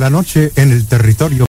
9 de la noche en el territorio.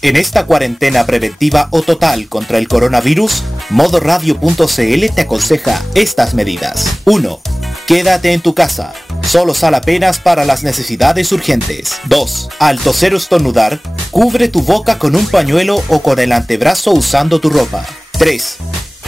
En esta cuarentena preventiva o total contra el coronavirus, modoradio.cl te aconseja estas medidas. 1. Quédate en tu casa. Solo sal apenas para las necesidades urgentes. 2. Al toser o estornudar, cubre tu boca con un pañuelo o con el antebrazo usando tu ropa. 3.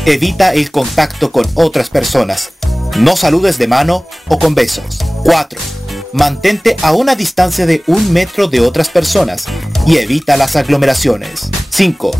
Evita el contacto con otras personas. No saludes de mano o con besos. 4. Mantente a una distancia de un metro de otras personas y evita las aglomeraciones. 5.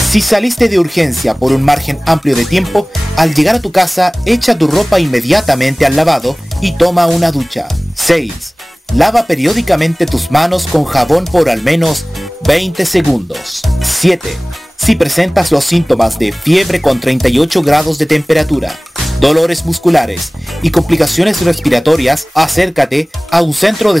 Si saliste de urgencia por un margen amplio de tiempo, al llegar a tu casa echa tu ropa inmediatamente al lavado y toma una ducha. 6. Lava periódicamente tus manos con jabón por al menos 20 segundos. 7. Si presentas los síntomas de fiebre con 38 grados de temperatura, dolores musculares y complicaciones respiratorias, acércate a un centro de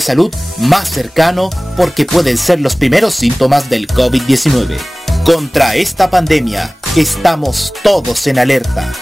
salud más cercano porque pueden ser los primeros síntomas del COVID-19. Contra esta pandemia estamos todos en alerta,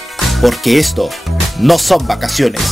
porque esto no son vacaciones,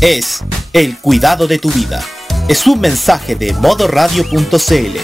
es el cuidado de tu vida. Es un mensaje de modoradio.cl.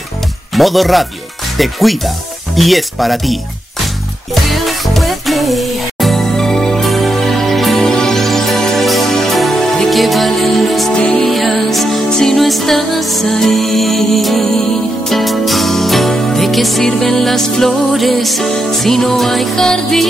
Modo Radio te cuida y es para ti. ¿De qué valen los días si no estás ahí? ¿De qué sirven las flores si no hay jardín?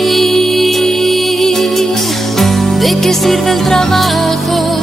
¿De qué sirve el trabajo,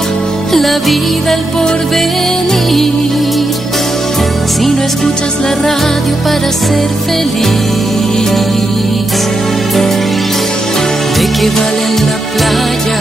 la vida, el porvenir? Escuchas la radio para ser feliz. ¿De qué valen la playa,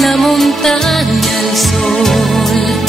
la montaña, el sol?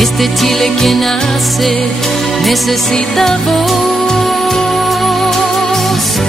Este Chile que nace necesita voz.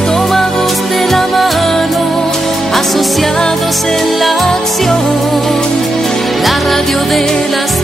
Tomados de la mano, asociados en la acción. La radio de las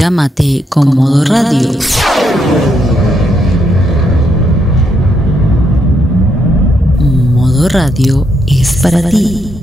Prográmate con Modo Radio. Modo Radio es para ti.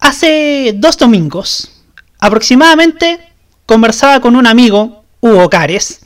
Hace dos domingos, aproximadamente, conversaba con un amigo, Hugo Cares,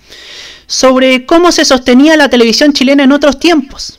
sobre cómo se sostenía la televisión chilena en otros tiempos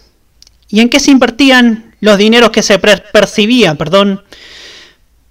y en qué se invertían los dineros que se per- percibían, perdón,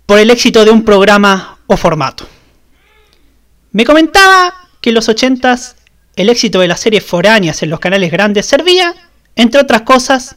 por el éxito de un programa o formato. Me comentaba que en los 80s el éxito de las series foráneas en los canales grandes servía, entre otras cosas,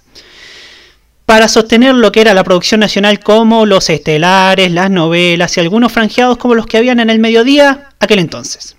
para sostener lo que era la producción nacional como los estelares, las novelas y algunos franjeados como los que habían en el mediodía aquel entonces.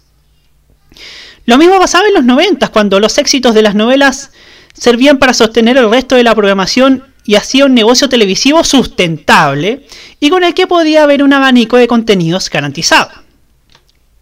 Lo mismo pasaba en los 90 cuando los éxitos de las novelas servían para sostener el resto de la programación y hacía un negocio televisivo sustentable y con el que podía haber un abanico de contenidos garantizado.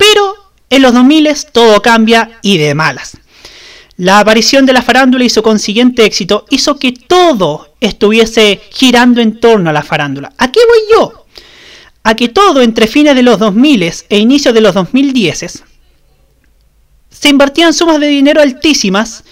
Pero en los 2000 todo cambia y de malas. La aparición de la farándula y su consiguiente éxito hizo que todo estuviese girando en torno a la farándula. ¿A qué voy yo? A que todo entre fines de los 2000 e inicios de los 2010 se invertían sumas de dinero altísimas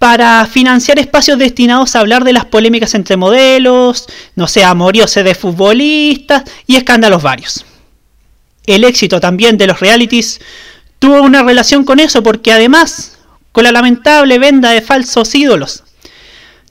para financiar espacios destinados a hablar de las polémicas entre modelos, no sé, amoriose de futbolistas y escándalos varios. El éxito también de los realities tuvo una relación con eso porque además, con la lamentable venda de falsos ídolos,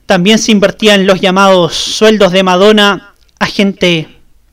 también se invertía en los llamados sueldos de Madonna a gente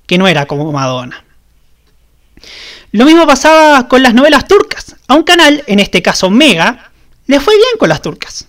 que no era como Madonna. Lo mismo pasaba con las novelas turcas. A un canal, en este caso Mega, le fue bien con las turcas.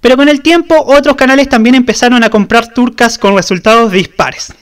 Pero con el tiempo otros canales también empezaron a comprar turcas con resultados dispares.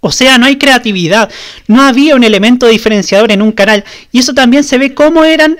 O sea, no hay creatividad, no había un elemento diferenciador en un canal y eso también se ve cómo eran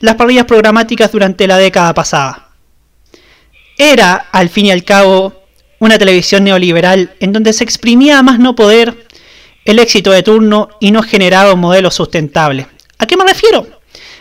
las parrillas programáticas durante la década pasada. Era, al fin y al cabo, una televisión neoliberal en donde se exprimía a más no poder el éxito de turno y no generaba un modelo sustentable. ¿A qué me refiero?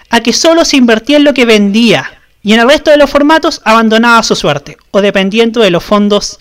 A que solo se invertía en lo que vendía y en el resto de los formatos abandonaba su suerte, o dependiendo de los fondos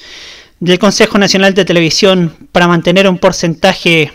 del Consejo Nacional de Televisión para mantener un porcentaje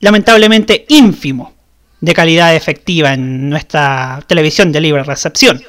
lamentablemente ínfimo de calidad efectiva en nuestra televisión de libre recepción.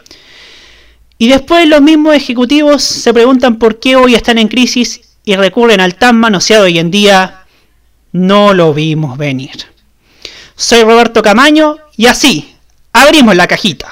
Y después los mismos ejecutivos se preguntan por qué hoy están en crisis y recurren al tan manoseado hoy en día no lo vimos venir. Soy Roberto Camaño y así abrimos la cajita.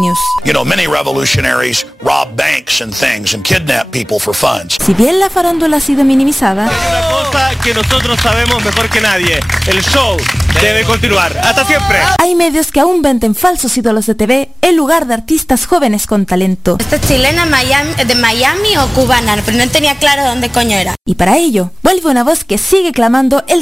news. You know, many revolutionaries rob banks and things and kidnap people for funds. Si bien la farándula ha sido minimizada, Una cosa que nosotros sabemos mejor que nadie. El show debe continuar. ¡Hasta siempre! hay medios que aún venden falsos ídolos de TV en lugar de artistas jóvenes con talento. ¿Esta es chilena Miami, de Miami o cubana? Pero no tenía claro dónde coño era. Y para ello, vuelve una voz que sigue clamando el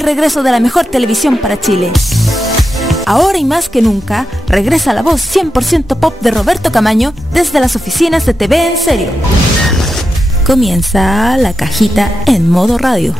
regreso de la mejor televisión para Chile. Ahora y más que nunca, regresa la voz 100% pop de Roberto Camaño desde las oficinas de TV en serio. Comienza la cajita en modo radio.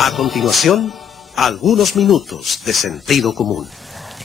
A continuación, algunos minutos de sentido común.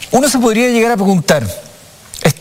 Uno se podría llegar a preguntar,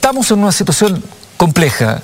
estamos en una situación compleja,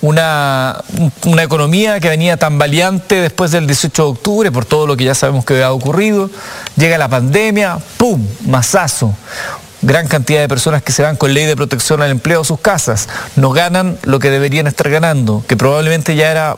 una, una economía que venía tan valiente después del 18 de octubre por todo lo que ya sabemos que ha ocurrido, llega la pandemia, ¡pum!, masazo. Gran cantidad de personas que se van con ley de protección al empleo a sus casas, no ganan lo que deberían estar ganando, que probablemente ya era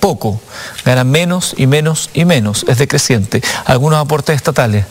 poco, ganan menos y menos y menos, es decreciente. Algunos aportes estatales.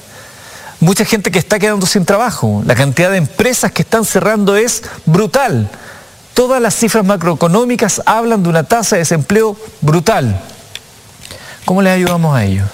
Mucha gente que está quedando sin trabajo, la cantidad de empresas que están cerrando es brutal. Todas las cifras macroeconómicas hablan de una tasa de desempleo brutal. ¿Cómo les ayudamos a ellos?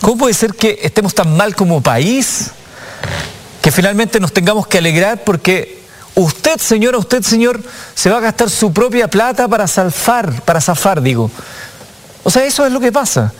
¿Cómo puede ser que estemos tan mal como país que finalmente nos tengamos que alegrar porque usted, señora, usted, señor, se va a gastar su propia plata para zafar, para zafar, digo. O sea, eso es lo que pasa.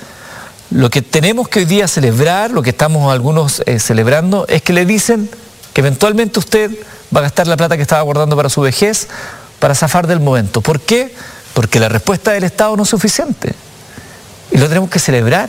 Lo que tenemos que hoy día celebrar, lo que estamos algunos eh, celebrando, es que le dicen que eventualmente usted va a gastar la plata que estaba guardando para su vejez para zafar del momento. ¿Por qué? Porque la respuesta del Estado no es suficiente. Y lo tenemos que celebrar.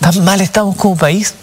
Tan mal estamos como país.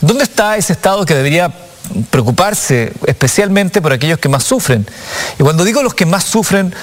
¿Dónde está ese Estado que debería preocuparse especialmente por aquellos que más sufren? Y cuando digo los que más sufren,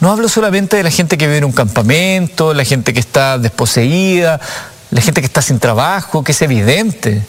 no hablo solamente de la gente que vive en un campamento, la gente que está desposeída, la gente que está sin trabajo, que es evidente.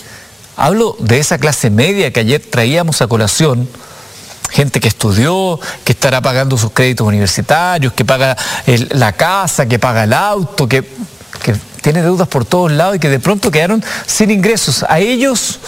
Hablo de esa clase media que ayer traíamos a colación, gente que estudió, que estará pagando sus créditos universitarios, que paga la casa, que paga el auto, que, que tiene deudas por todos lados y que de pronto quedaron sin ingresos. A ellos,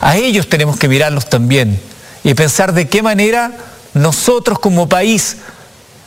a ellos tenemos que mirarlos también y pensar de qué manera nosotros como país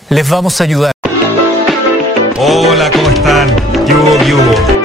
les vamos a ayudar. Hola, ¿cómo están? ¿Qué hubo, qué hubo?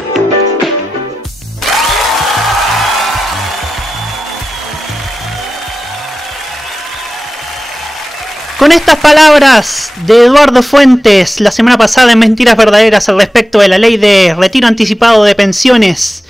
Con estas palabras de Eduardo Fuentes la semana pasada en Mentiras Verdaderas al respecto de la ley de retiro anticipado de pensiones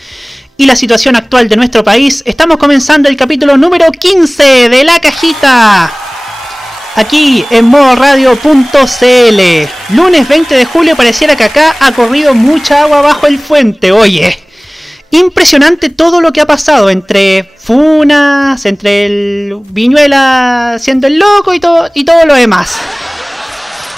y la situación actual de nuestro país, estamos comenzando el capítulo número 15 de La Cajita. Aquí en modoradio.cl. Lunes 20 de julio pareciera que acá ha corrido mucha agua bajo el fuente. Oye, impresionante todo lo que ha pasado entre Funas, entre el Viñuela siendo el loco y todo, y todo lo demás.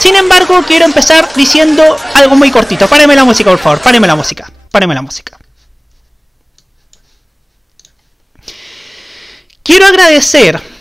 Sin embargo, quiero empezar diciendo algo muy cortito. Páreme la música, por favor. Páreme la música. Páreme la música. Quiero agradecer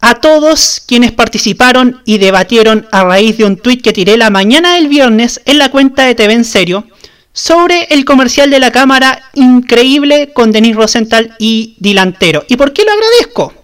a todos quienes participaron y debatieron a raíz de un tuit que tiré la mañana del viernes en la cuenta de TV en serio sobre el comercial de la cámara increíble con Denis Rosenthal y Dilantero. ¿Y por qué lo agradezco?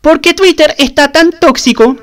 Porque Twitter está tan tóxico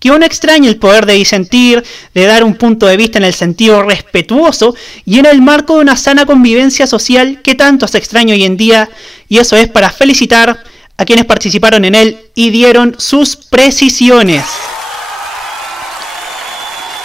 que uno extraña el poder de disentir, de dar un punto de vista en el sentido respetuoso y en el marco de una sana convivencia social que tanto se extraña hoy en día, y eso es para felicitar a quienes participaron en él y dieron sus precisiones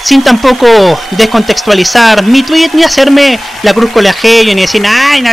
sin tampoco descontextualizar mi tweet ni hacerme la cruz con la ni decir, ay,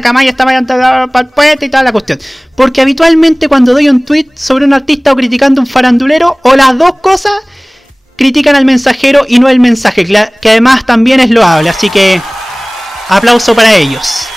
Camaya estaba para el puente y toda la cuestión. Porque habitualmente cuando doy un tweet sobre un artista o criticando un farandulero, o las dos cosas, critican al mensajero y no el mensaje, que además también es loable. Así que, aplauso para ellos.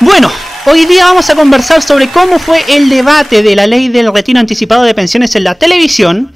Bueno, Hoy día vamos a conversar sobre cómo fue el debate de la ley del retiro anticipado de pensiones en la televisión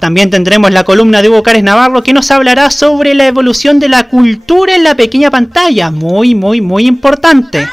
también tendremos la columna de Hugo Cárez Navarro que nos hablará sobre la evolución de la cultura en la pequeña pantalla. Muy, muy, muy importante.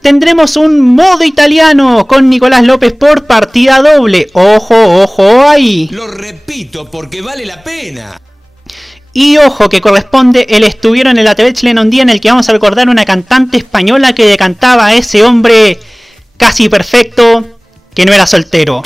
Tendremos un modo italiano con Nicolás López por partida doble. Ojo, ojo ahí. Lo repito porque vale la pena. Y ojo que corresponde el estuvieron en la TV chilena un día en el que vamos a recordar una cantante española que decantaba a ese hombre casi perfecto que no era soltero.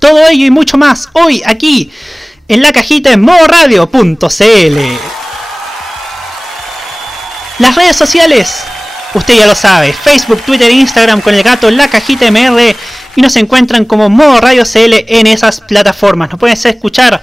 Todo ello y mucho más hoy aquí en la cajita en modoradio.cl. Las redes sociales, usted ya lo sabe, Facebook, Twitter Instagram con el gato La Cajita MR y nos encuentran como Modo Radio CL en esas plataformas. Nos puedes escuchar,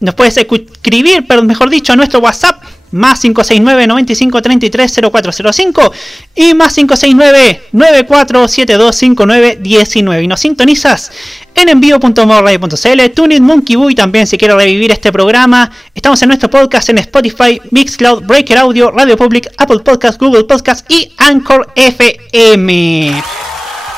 nos puedes escribir, pero mejor dicho, a nuestro WhatsApp más 569 95 33 0405 y más 569 9472 19 y nos sintonizas en envío.morradio.cl, TuneIn Monkey Boo y también si quieres revivir este programa, estamos en nuestro podcast en Spotify, Mixcloud, Breaker Audio, Radio Public, Apple Podcast, Google Podcast y Anchor FM.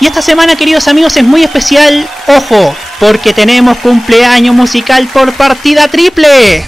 Y esta semana, queridos amigos, es muy especial, ojo, porque tenemos cumpleaños musical por partida triple.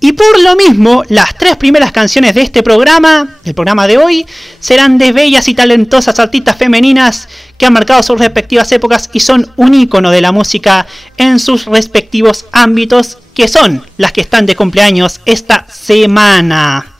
Y por lo mismo, las tres primeras canciones de este programa, el programa de hoy, serán de bellas y talentosas artistas femeninas que han marcado sus respectivas épocas y son un ícono de la música en sus respectivos ámbitos, que son las que están de cumpleaños esta semana.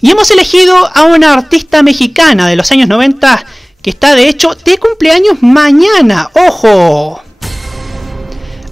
Y hemos elegido a una artista mexicana de los años 90 que está de hecho de cumpleaños mañana. ¡Ojo!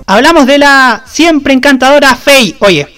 Hablamos de la siempre encantadora Faye. Oye,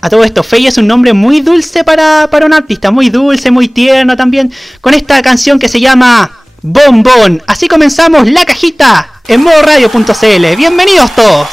a todo esto, Faye es un nombre muy dulce para, para un artista, muy dulce, muy tierno también, con esta canción que se llama Bombón. Así comenzamos la cajita en modo radio.cl. Bienvenidos todos.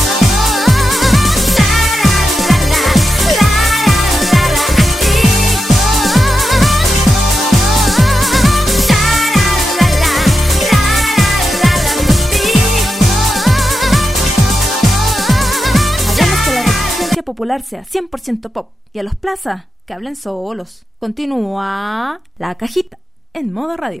Solos. Continúa la cajita en modo radio.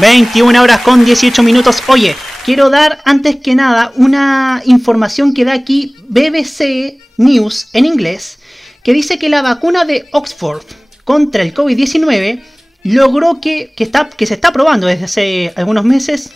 21 horas con 18 minutos. Oye, quiero dar antes que nada una información que da aquí BBC News en inglés, que dice que la vacuna de Oxford contra el COVID-19 logró que, que, está, que se está probando desde hace algunos meses,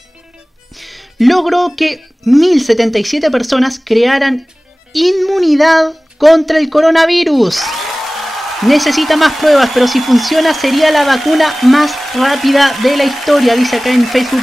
logró que 1077 personas crearan inmunidad contra el coronavirus. Necesita más pruebas, pero si funciona sería la vacuna más rápida de la historia, dice acá en Facebook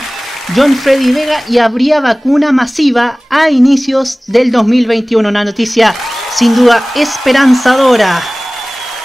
John Freddy Vega, y habría vacuna masiva a inicios del 2021. Una noticia sin duda esperanzadora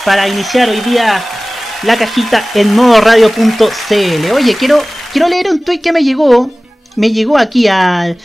para iniciar hoy día la cajita en modo radio.cl. Oye, quiero, quiero leer un tweet que me llegó, me llegó aquí al,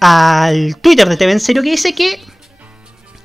al Twitter de TV en serio que dice que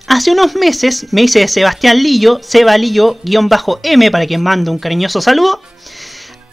Hace unos meses me dice Sebastián Lillo, Seba Lillo-M para quien mando un cariñoso saludo.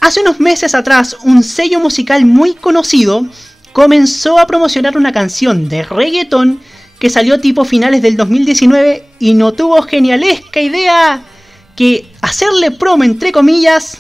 Hace unos meses atrás, un sello musical muy conocido comenzó a promocionar una canción de reggaeton que salió tipo finales del 2019 y no tuvo genialesca idea que hacerle promo entre comillas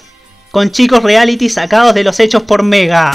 con chicos reality sacados de los hechos por Mega.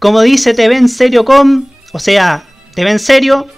Como dice TV en serio com, o sea, ¿Te ve en serio?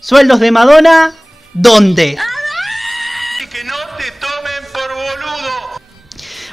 ¿Sueldos de Madonna? ¿Dónde? Y que no te tomen por boludo.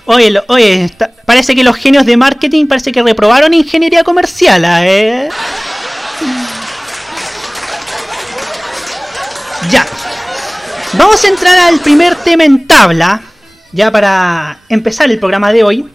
Oye, oye parece que los genios de marketing parece que reprobaron ingeniería comercial, ¿eh? Ya. Vamos a entrar al primer tema en tabla, ya para empezar el programa de hoy.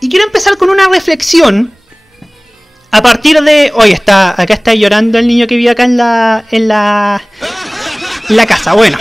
Y quiero empezar con una reflexión a partir de. Hoy está. Acá está llorando el niño que vive acá en la. en la. la casa. Bueno.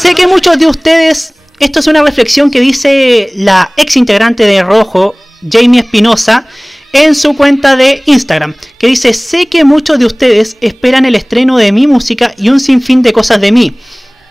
Sé que muchos de ustedes. Esto es una reflexión que dice la ex integrante de Rojo, Jamie Espinosa, en su cuenta de Instagram. Que dice: Sé que muchos de ustedes esperan el estreno de mi música y un sinfín de cosas de mí.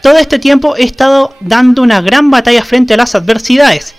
Todo este tiempo he estado dando una gran batalla frente a las adversidades.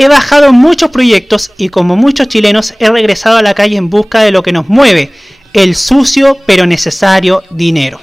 He bajado muchos proyectos y como muchos chilenos he regresado a la calle en busca de lo que nos mueve, el sucio pero necesario dinero.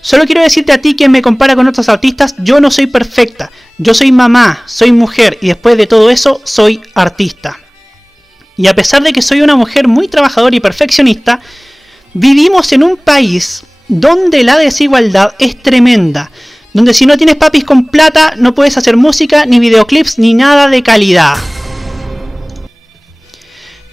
Solo quiero decirte a ti que me compara con otros artistas, yo no soy perfecta, yo soy mamá, soy mujer y después de todo eso soy artista. Y a pesar de que soy una mujer muy trabajadora y perfeccionista, vivimos en un país donde la desigualdad es tremenda, donde si no tienes papis con plata no puedes hacer música, ni videoclips, ni nada de calidad.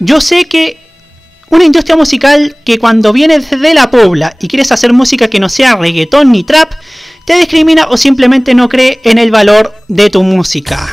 Yo sé que una industria musical que cuando vienes de la pobla y quieres hacer música que no sea reggaetón ni trap, te discrimina o simplemente no cree en el valor de tu música.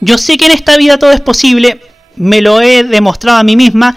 Yo sé que en esta vida todo es posible, me lo he demostrado a mí misma,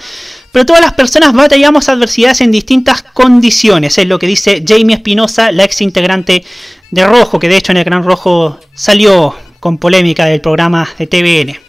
pero todas las personas batallamos adversidades en distintas condiciones, es lo que dice Jamie Espinosa, la ex integrante de Rojo, que de hecho en el Gran Rojo salió con polémica del programa de TVN.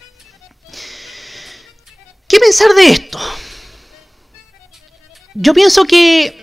¿Qué pensar de esto? Yo pienso que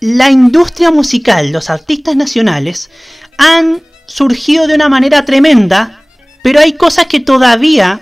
la industria musical, los artistas nacionales, han surgido de una manera tremenda, pero hay cosas que todavía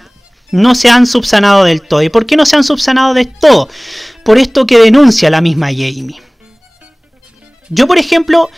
no se han subsanado del todo. ¿Y por qué no se han subsanado del todo? Por esto que denuncia la misma Jamie. Yo, por ejemplo,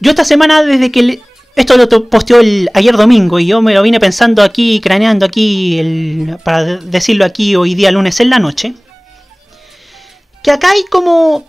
yo esta semana desde que... esto lo posteó el, ayer domingo y yo me lo vine pensando aquí, craneando aquí, para decirlo aquí hoy día lunes en la noche. Que acá hay como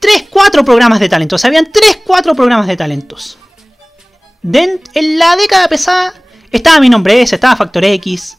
3, 4 programas de talentos. Habían 3, 4 programas de talentos. en la década pesada estaba mi nombre ese, estaba Factor X,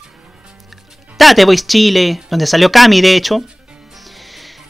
estaba The Voice Chile, donde salió Cami de hecho.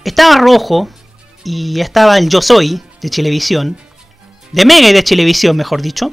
Estaba Rojo y estaba el Yo Soy de Chilevisión. De Mega y de Chilevisión, mejor dicho.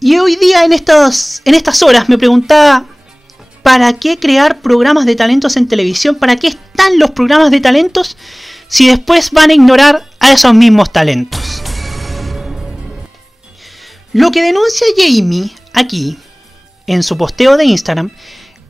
Y hoy día en, estos, en estas horas me preguntaba, ¿para qué crear programas de talentos en televisión? ¿Para qué están los programas de talentos si después van a ignorar a esos mismos talentos? Lo que denuncia Jamie aquí en su posteo de Instagram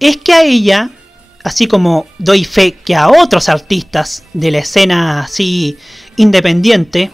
es que a ella, así como doy fe que a otros artistas de la escena así independiente,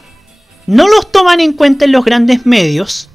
no los toman en cuenta en los grandes medios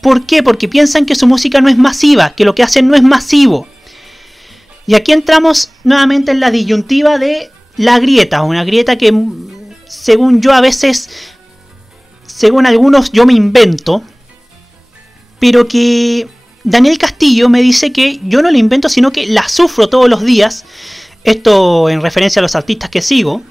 ¿Por qué? Porque piensan que su música no es masiva, que lo que hacen no es masivo. Y aquí entramos nuevamente en la disyuntiva de la grieta, una grieta que según yo a veces, según algunos yo me invento, pero que Daniel Castillo me dice que yo no la invento, sino que la sufro todos los días, esto en referencia a los artistas que sigo,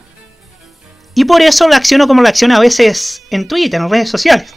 y por eso reacciono como reacciono a veces en Twitter, en redes sociales.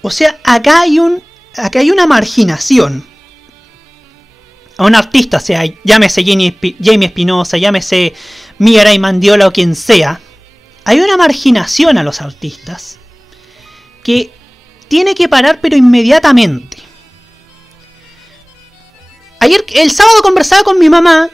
O sea, acá hay un. Acá hay una marginación. A un artista, sea, llámese Jamie Espinosa, llámese Mira y Mandiola o quien sea. Hay una marginación a los artistas que tiene que parar, pero inmediatamente. Ayer, el sábado conversaba con mi mamá,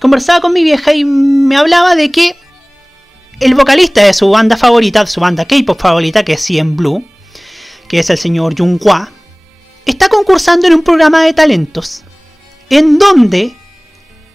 conversaba con mi vieja y me hablaba de que el vocalista de su banda favorita, su banda K-pop favorita, que es CM Blue, que es el señor Junghua, está concursando en un programa de talentos en donde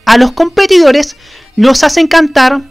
a los competidores los hacen cantar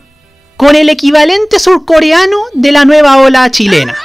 con el equivalente surcoreano de la nueva ola chilena.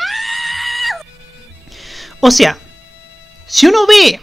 O sea, si uno ve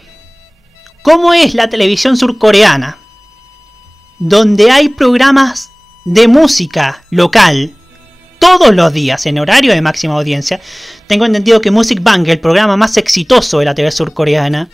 cómo es la televisión surcoreana, donde hay programas de música local todos los días en horario de máxima audiencia. Tengo entendido que Music Bank, el programa más exitoso de la TV surcoreana,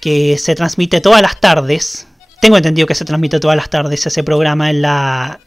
que se transmite todas las tardes, tengo entendido que se transmite todas las tardes ese programa en la,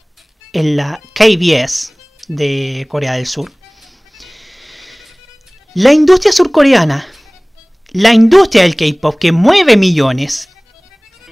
en la KBS de Corea del Sur. La industria surcoreana, la industria del K-pop que mueve millones,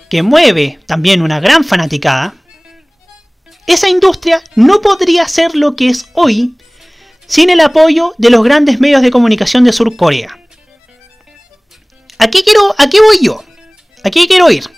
que mueve también una gran fanaticada, esa industria no podría ser lo que es hoy sin el apoyo de los grandes medios de comunicación de Sur Corea. Aquí quiero, aquí voy yo. Aquí quiero ir.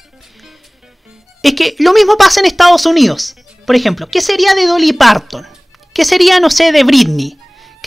Es que lo mismo pasa en Estados Unidos. Por ejemplo, ¿qué sería de Dolly Parton? ¿Qué sería, no sé, de Britney?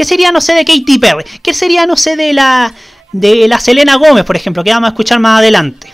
¿Qué sería, no sé, de Katy Perry? ¿Qué sería, no sé, de la de la Selena Gómez, por ejemplo, que vamos a escuchar más adelante?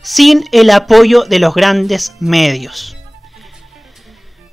Sin el apoyo de los grandes medios.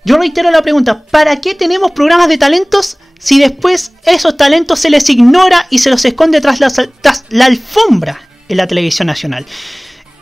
Yo reitero la pregunta, ¿para qué tenemos programas de talentos si después esos talentos se les ignora y se los esconde tras la, alfombra en la televisión nacional?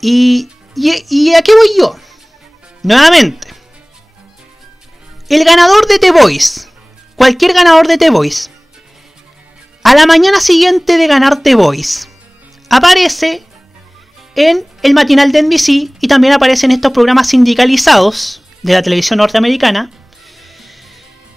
Y, y, a qué voy yo? Nuevamente, el ganador de The Voice, cualquier ganador de The Voice, a la mañana siguiente de ganar The Voice, aparece en el matinal de NBC y también aparece en estos programas sindicalizados de la televisión norteamericana,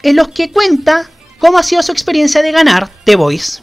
en los que cuenta cómo ha sido su experiencia de ganar The Voice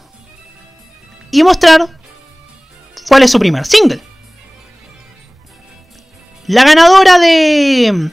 y mostrar cuál es su primer single. La ganadora de.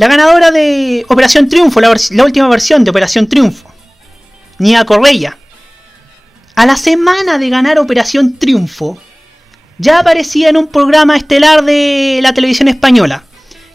La ganadora de Operación Triunfo, la, última versión de Operación Triunfo, Nia Correia, a la semana de ganar Operación Triunfo, ya aparecía en un programa estelar de la televisión española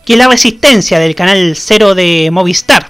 que es La Resistencia del canal 0 de Movistar,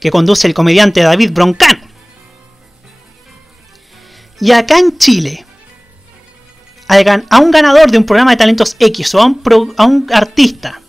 que conduce el comediante David Broncano. Y acá en Chile, a un ganador de un programa de talentos X o a un, artista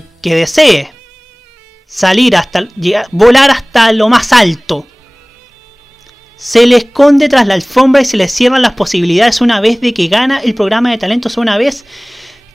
que, desee salir hasta volar hasta lo más alto, se le esconde tras la alfombra y se le cierran las posibilidades una vez de que gana el programa de talentos una vez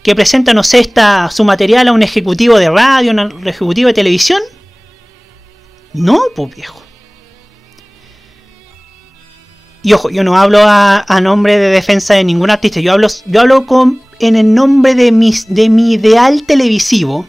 que presenta, no sé, su material a un ejecutivo de radio, a un ejecutivo de televisión. No, pues viejo. Y ojo, yo no hablo a, nombre de defensa de ningún artista, yo hablo, yo hablo con, en el nombre de, mis, de mi ideal televisivo,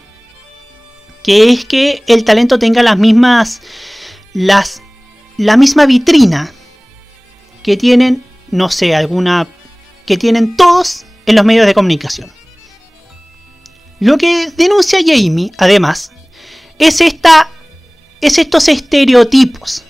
que es que el talento tenga las mismas, las, la misma vitrina que tienen, no sé, alguna, que tienen todos en los medios de comunicación. Lo que denuncia Jamie, además, es, esta, es estos estereotipos.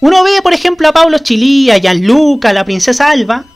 Uno ve, por ejemplo, a Pablo Chilí, a Gianluca, a la princesa Alba,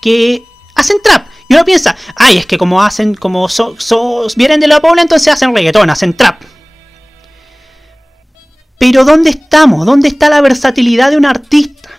que hacen trap. Y uno piensa, ay, es que como hacen, como vienen de la Pobla, entonces hacen reggaetón, hacen trap. Pero ¿dónde estamos? ¿Dónde está la versatilidad de un artista?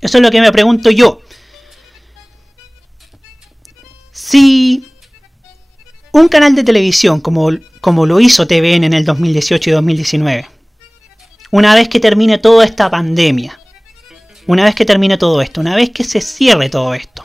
Eso es lo que me pregunto yo. Si un canal de televisión como, como lo hizo TVN en el 2018 y 2019, una vez que termine toda esta pandemia, una vez que termine todo esto, una vez que se cierre todo esto,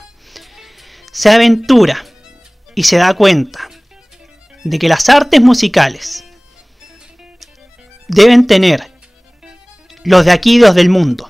se aventura y se da cuenta de que las artes musicales deben tener, los de aquí y los del mundo,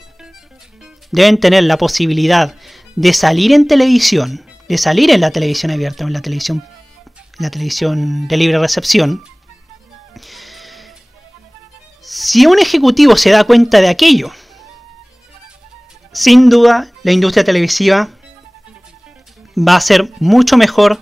deben tener la posibilidad de salir en televisión, de salir en la televisión abierta o en la televisión, la televisión de libre recepción, si un ejecutivo se da cuenta de aquello, sin duda la industria televisiva va a ser mucho mejor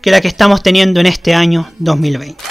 que la que estamos teniendo en este año 2020.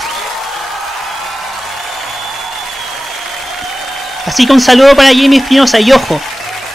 Así que un saludo para Jimmy Espinosa y ojo,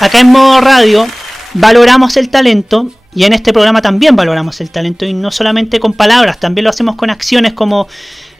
acá en modo radio valoramos el talento y en este programa también valoramos el talento y no solamente con palabras, también lo hacemos con acciones como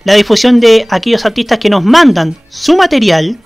la difusión de aquellos artistas que nos mandan su material.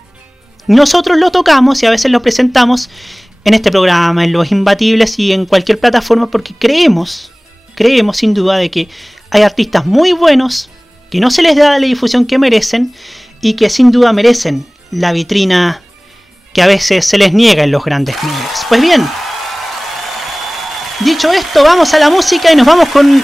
Nosotros lo tocamos y a veces lo presentamos en este programa, en Los Imbatibles y en cualquier plataforma porque creemos, creemos sin duda de que hay artistas muy buenos que no se les da la difusión que merecen y que sin duda merecen la vitrina que a veces se les niega en los grandes medios. Pues bien, dicho esto, vamos a la música y nos vamos con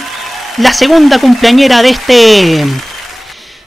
la segunda cumpleañera de este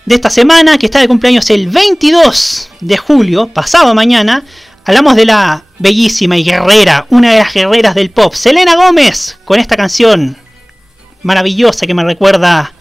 de esta semana, que está de cumpleaños el 22 de julio, pasado mañana. Hablamos de la bellísima y guerrera, una de las guerreras del pop, Selena Gómez, con esta canción maravillosa que me recuerda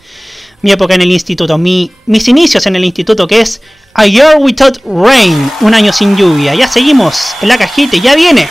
mi época en el instituto, mi, mis inicios en el instituto, que es A Year Without Rain, un año sin lluvia. Ya seguimos en la cajita y ya viene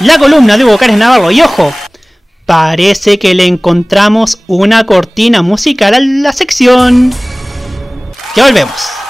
la columna de Hugo Navarro. Y ojo, parece que le encontramos una cortina musical a la sección. Ya volvemos.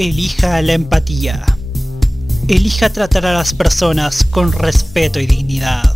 Elija la empatía. Elija tratar a las personas con respeto y dignidad.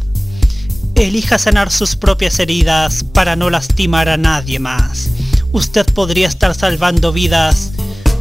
Elija sanar sus propias heridas para no lastimar a nadie más. Usted podría estar salvando vidas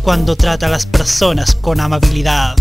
cuando trata a las personas con amabilidad.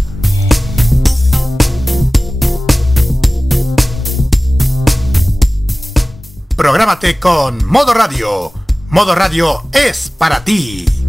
Prográmate con Modo Radio. Modo Radio es para ti.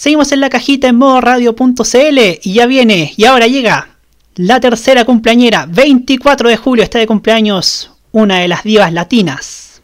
Seguimos en la cajita en modo radio.cl y ya viene, y ahora llega la tercera cumpleañera, 24 de julio está de cumpleaños una de las divas latinas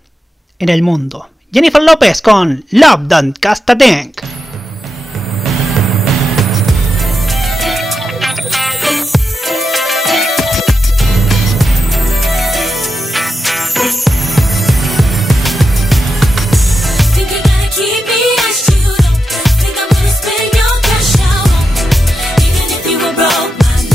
en el mundo. Jennifer López con Love Don't Cast a Tank.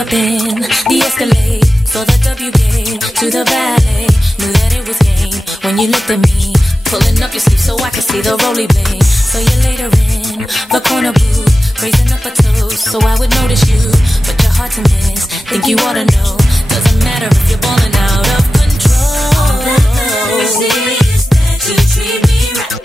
Up in the Escalade. Saw the W game to the valet. Knew that it was game when you looked at me. Pulling up your sleeve so I could see the roly blade. So you later in the corner booth, raising up a toast so I would notice you. But your heart's a miss. Think you ought to know. Doesn't matter if you're balling out of control. All that matters is that you treat me right.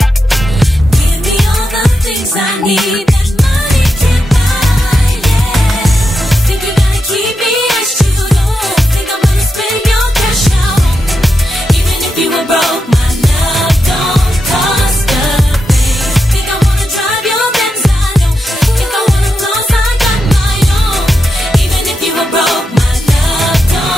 Give me all the things I need.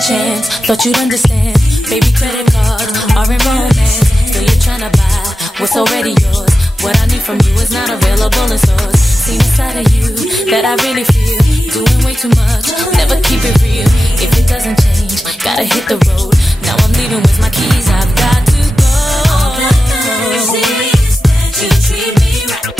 Chance, thought you'd understand. Baby, credit cards are in romance. Still you're trying to buy what's already yours. What I need from you is not available in stores. Seen a side of you that I really feel. Doing way too much, never keep it real. If it doesn't change, gotta hit the road. Now I'm leaving with my keys, I've got to go. All that matters is that you treat me right.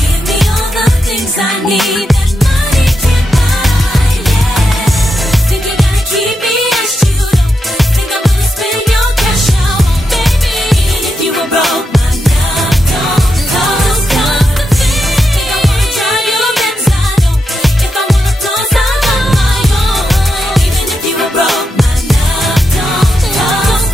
Give me all the things I need.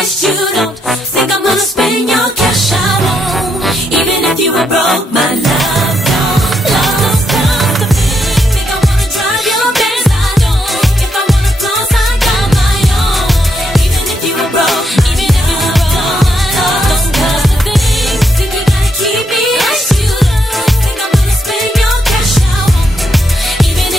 Keep me as you don't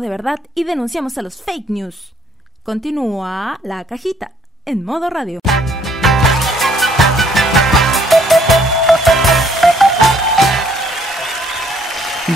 de verdad y denunciamos a los fake news. Continúa la cajita en modo radio.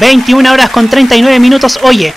...21 horas con 39 minutos... ...oye...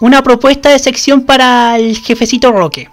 ...una propuesta de sección para el jefecito Roque...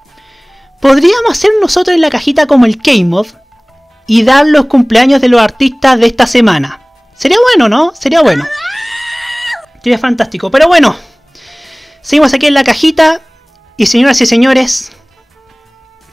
¿Podríamos hacer nosotros en la cajita como el K-Mod... ...y dar los cumpleaños de los artistas de esta semana... Sería bueno, ¿no? Sería bueno. Sería fantástico. Pero bueno, seguimos aquí en la cajita. Y señoras y señores,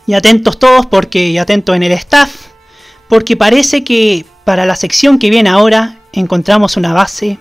y atentos todos, porque y atentos en el staff, porque parece que para la sección que viene ahora encontramos una base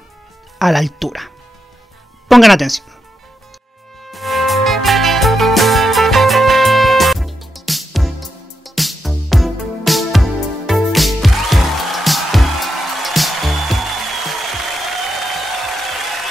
a la altura. Pongan atención.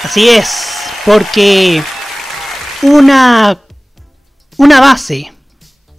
Así es, porque una, una base,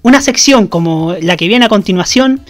una sección como la que viene a continuación,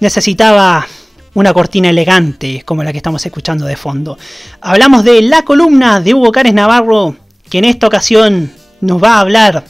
necesitaba una cortina elegante como la que estamos escuchando de fondo. Hablamos de la columna de Hugo Cárez Navarro, que en esta ocasión nos va a hablar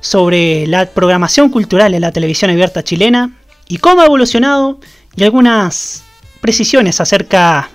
sobre la programación cultural en la televisión abierta chilena y cómo ha evolucionado y algunas precisiones acerca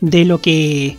de lo que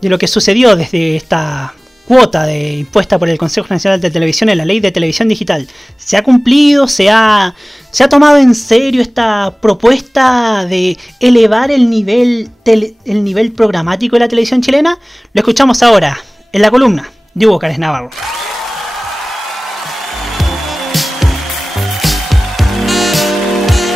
de lo que sucedió desde esta cuota de impuesta por el Consejo Nacional de Televisión en la Ley de Televisión Digital. ¿Se ha cumplido? ¿Se ha, se ha tomado en serio esta propuesta de elevar el nivel, el nivel programático de la televisión chilena? Lo escuchamos ahora en la columna de Hugo Cárez Navarro.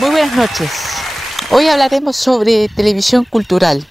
Muy buenas noches. Hoy hablaremos sobre televisión cultural.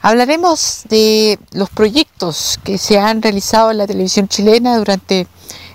Hablaremos de los proyectos que se han realizado en la televisión chilena durante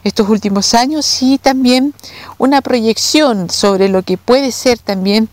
estos últimos años y también una proyección sobre lo que puede ser también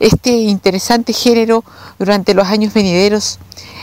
este interesante género durante los años venideros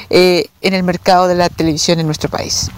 eh, en el mercado de la televisión en nuestro país.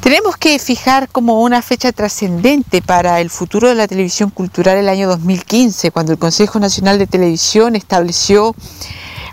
Tenemos que fijar como una fecha trascendente para el futuro de la televisión cultural el año 2015, cuando el Consejo Nacional de Televisión estableció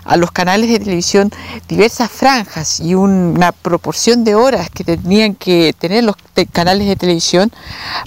a los canales de televisión diversas franjas y una proporción de horas que tenían que tener los canales de televisión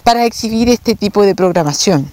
para exhibir este tipo de programación.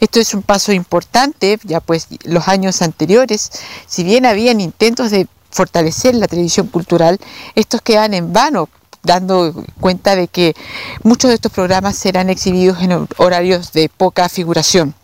Esto es un paso importante, ya pues los años anteriores, si bien habían intentos de fortalecer la televisión cultural, estos quedan en vano dando cuenta de que muchos de estos programas serán exhibidos en horarios de poca figuración.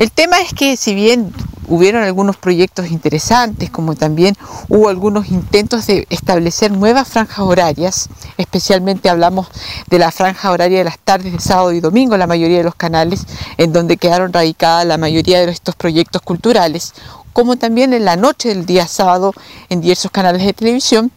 El tema es que si bien hubieron algunos proyectos interesantes, como también hubo algunos intentos de establecer nuevas franjas horarias, especialmente hablamos de la franja horaria de las tardes de sábado y domingo, la mayoría de los canales en donde quedaron radicadas la mayoría de estos proyectos culturales, como también en la noche del día sábado en diversos canales de televisión.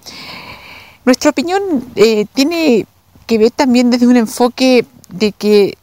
Nuestra opinión eh, tiene que ver también desde un enfoque de que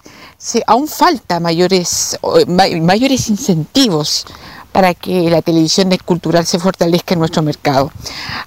aún falta mayores, mayores incentivos para que la televisión cultural se fortalezca en nuestro mercado.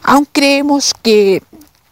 Aún creemos que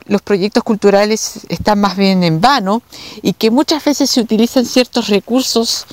los proyectos culturales están más bien en vano y que muchas veces se utilizan ciertos recursos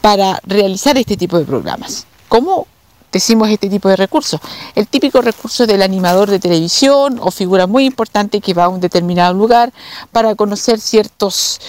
para realizar este tipo de programas, como decimos este tipo de recursos. El típico recurso del animador de televisión o figura muy importante que va a un determinado lugar para conocer ciertos,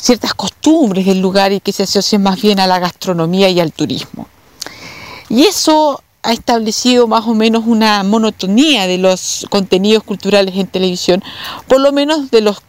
ciertas costumbres del lugar y que se asocian más bien a la gastronomía y al turismo. Y eso ha establecido más o menos una monotonía de los contenidos culturales en televisión, por lo menos de los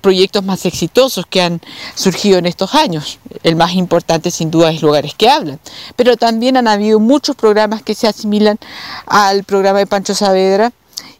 proyectos más exitosos que han surgido en estos años. El más importante sin duda es Lugares que Hablan. Pero también han habido muchos programas que se asimilan al programa de Pancho Saavedra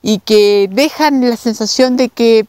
y que dejan la sensación de que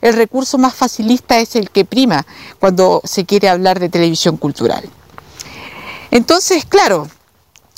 el recurso más facilista es el que prima cuando se quiere hablar de televisión cultural. Entonces, claro,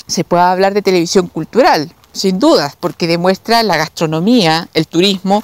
se puede hablar de televisión cultural, sin dudas, porque demuestra la gastronomía, el turismo,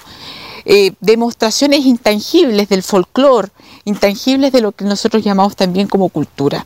eh, demostraciones intangibles del folclore, intangibles de lo que nosotros llamamos también como cultura.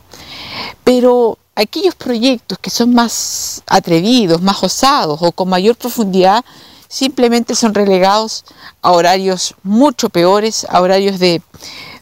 Pero aquellos proyectos que son más atrevidos, más osados o con mayor profundidad, simplemente son relegados a horarios mucho peores, a horarios de,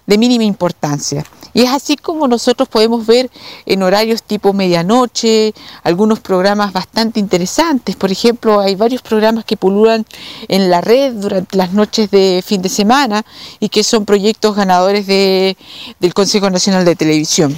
de mínima importancia. Y es así como nosotros podemos ver en horarios tipo medianoche algunos programas bastante interesantes. Por ejemplo, hay varios programas que pululan en la red durante las noches de fin de semana y que son proyectos ganadores de, del Consejo Nacional de Televisión.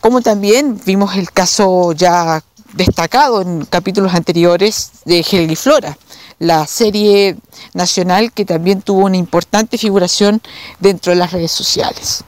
Como también vimos el caso ya destacado en capítulos anteriores de y Flora, la serie nacional que también tuvo una importante figuración dentro de las redes sociales.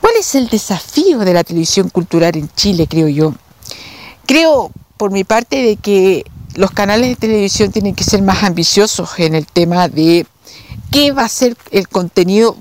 ¿Cuál es el desafío de la televisión cultural en Chile, creo yo? Creo, por mi parte, de que los canales de televisión tienen que ser más ambiciosos en el tema de qué va a ser el contenido,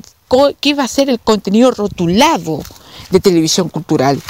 qué va a ser el contenido rotulado de televisión cultural.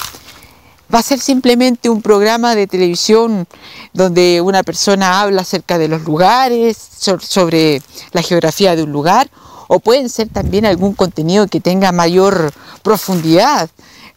Va a ser simplemente un programa de televisión donde una persona habla acerca de los lugares, sobre la geografía de un lugar, o pueden ser también algún contenido que tenga mayor profundidad,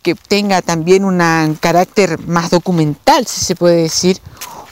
que tenga también un carácter más documental, si se puede decir,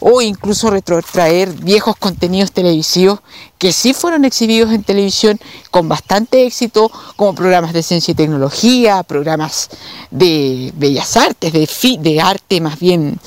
o incluso retrotraer viejos contenidos televisivos que sí fueron exhibidos en televisión con bastante éxito, como programas de ciencia y tecnología, programas de bellas artes, de, de arte más bien,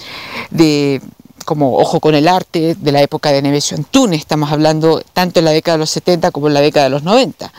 de como Ojo con el Arte de la época de Nemesio Antunes, estamos hablando tanto en la década de los 70 como en la década de los 90,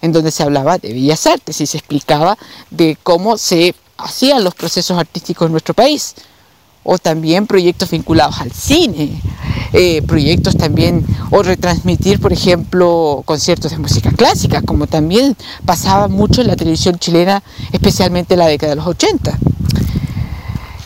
en donde se hablaba de bellas artes y se explicaba de cómo se hacían los procesos artísticos en nuestro país o también proyectos vinculados al cine, eh, proyectos también, o retransmitir, por ejemplo, conciertos de música clásica, como también pasaba mucho en la televisión chilena, especialmente en la década de los 80.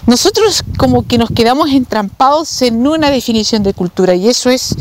Nosotros como que nos quedamos entrampados en una definición de cultura y eso es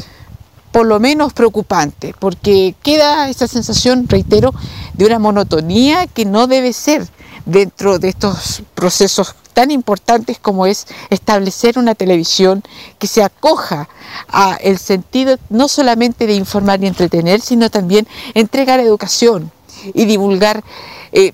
por lo menos preocupante, porque queda esa sensación, reitero, de una monotonía que no debe ser dentro de estos procesos tan importantes como es establecer una televisión que se acoja a el sentido no solamente de informar y entretener, sino también entregar educación y divulgar eh,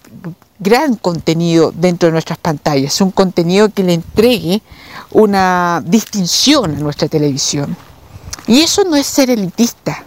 gran contenido dentro de nuestras pantallas, un contenido que le entregue una distinción a nuestra televisión. Y eso no es ser elitista,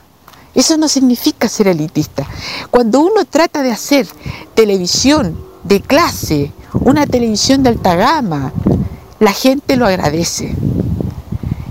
eso no significa ser elitista. Cuando uno trata de hacer televisión de clase, una televisión de alta gama, la gente lo agradece.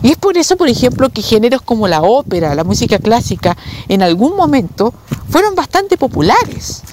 Y es por eso, por ejemplo, que géneros como la ópera, la música clásica, en algún momento fueron bastante populares.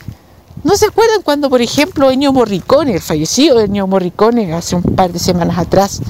¿No se acuerdan cuando, por ejemplo, Ennio Morricone, el fallecido Ennio Morricone hace un par de semanas atrás,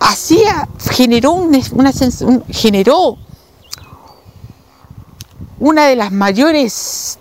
hacía, generó, una, generó una de las mayores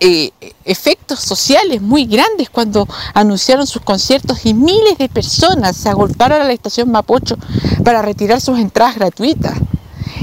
eh, efectos sociales muy grandes cuando anunciaron sus conciertos y miles de personas se agolparon a la estación Mapocho para retirar sus entradas gratuitas.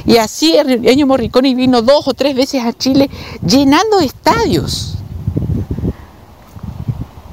Y así Ennio Morricone vino dos o tres veces a Chile llenando estadios.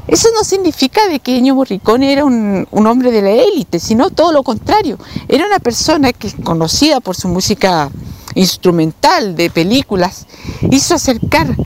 Eso no significa de que Ennio Morricone era un, un, hombre de la élite, sino todo lo contrario. Era una persona que, conocida por su música instrumental de películas, hizo acercar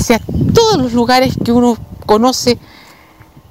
hacia todos los lugares que uno conoce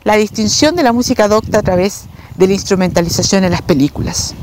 la distinción de la música docta a través de la instrumentalización en las películas.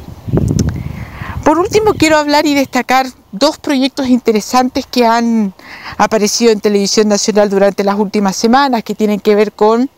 Por último, quiero hablar y destacar dos proyectos interesantes que han aparecido en televisión nacional durante las últimas semanas, que tienen que ver con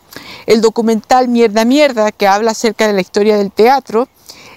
el documental Mierda Mierda, que habla acerca de la historia del teatro,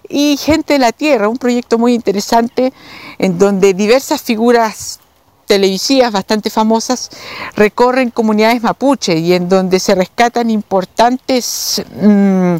y Gente de la Tierra, un proyecto muy interesante en donde diversas figuras televisivas bastante famosas recorren comunidades mapuche y en donde se rescatan importantes mmm,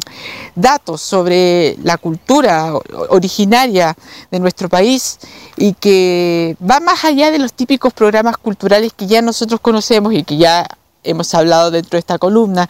datos sobre la cultura originaria de nuestro país y que va más allá de los típicos programas culturales que ya nosotros conocemos y que ya hemos hablado dentro de esta columna,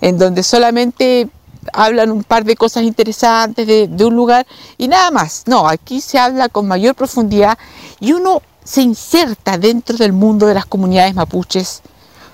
en donde solamente hablan un par de cosas interesantes de, un lugar y nada más. No, aquí se habla con mayor profundidad y uno se inserta dentro del mundo de las comunidades mapuches,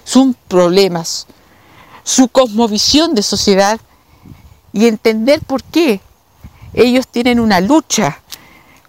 sus problemas, su cosmovisión de sociedad y entender por qué ellos tienen una lucha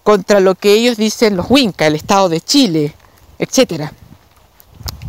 contra lo que ellos dicen los Huinca, el Estado de Chile, etc.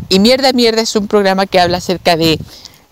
Y Mierda Mierda es un programa que habla acerca de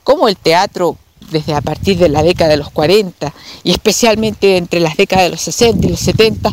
cómo el teatro desde a partir de la década de los 40 y especialmente entre las décadas de los 60 y los 70,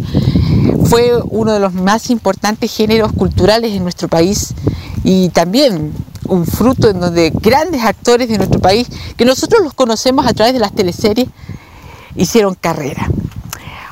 fue uno de los más importantes géneros culturales en nuestro país y también un fruto en donde grandes actores de nuestro país, que nosotros los conocemos a través de las teleseries, hicieron carrera.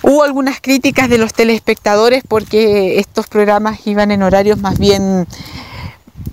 Hubo algunas críticas de los telespectadores porque estos programas iban en horarios más bien,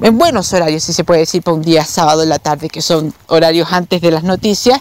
en buenos horarios, si se puede decir, para un día sábado en la tarde, que son horarios antes de las noticias,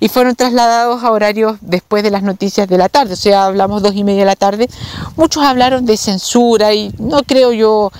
y fueron trasladados a horarios después de las noticias de la tarde, o sea, hablamos dos y media de la tarde. Muchos hablaron de censura y no creo yo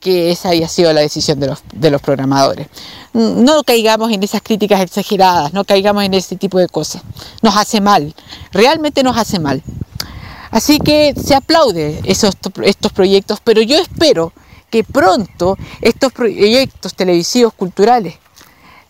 que esa haya sido la decisión de los, de los programadores. No caigamos en esas críticas exageradas, no caigamos en ese tipo de cosas. Nos hace mal, realmente nos hace mal. Así que se aplaude esos, estos proyectos, pero yo espero que pronto estos proyectos televisivos culturales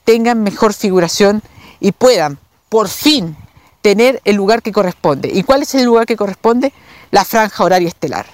tengan mejor figuración y puedan, por fin, tener el lugar que corresponde. ¿Y cuál es el lugar que corresponde? La franja horaria estelar.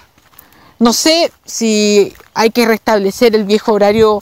No sé si hay que restablecer el viejo horario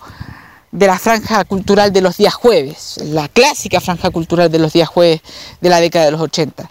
de la franja cultural de los días jueves, la clásica franja cultural de los días jueves de la década de los 80.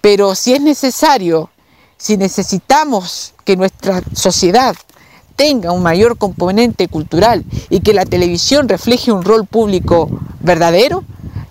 Pero si es necesario, si necesitamos que nuestra sociedad tenga un mayor componente cultural y que la televisión refleje un rol público verdadero,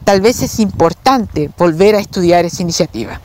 tal vez es importante volver a estudiar esa iniciativa.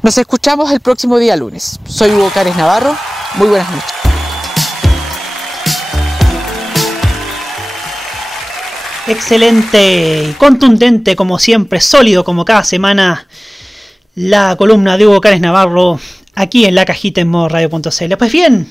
Nos escuchamos el próximo día lunes. Soy Hugo Cárez Navarro. Muy buenas noches. Excelente y contundente como siempre, sólido como cada semana, la columna de Hugo Cárez Navarro aquí en la cajita en modo radio.cl. Pues bien,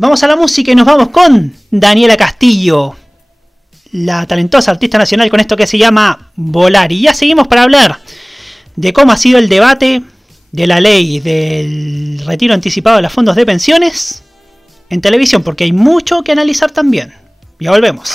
vamos a la música y nos vamos con Daniela Castillo, la talentosa artista nacional con esto que se llama Volar. Y ya seguimos para hablar de cómo ha sido el debate de la ley del retiro anticipado de los fondos de pensiones en televisión, porque hay mucho que analizar también. Ya volvemos.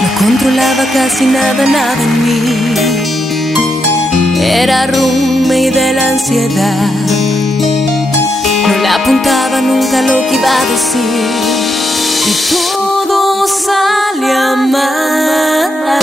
No controlaba casi nada, en mí. Era de la ansiedad. No le apuntaba nunca lo que iba a decir. Y todo salía mal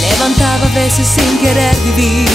levantaba a veces sin querer vivir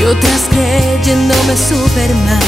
y otras creyéndome Superman.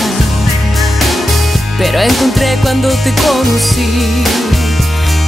Pero encontré cuando te conocí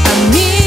a mi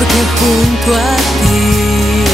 porque junto a ti.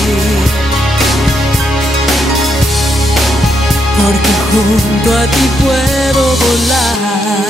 porque junto a ti puedo volar.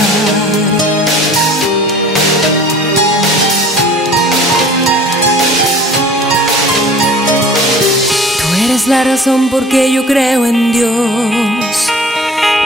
Tú eres la razón por qué yo creo en Dios,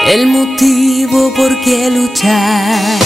el motivo por qué luchar.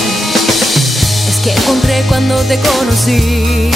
Que encontré cuando te conocí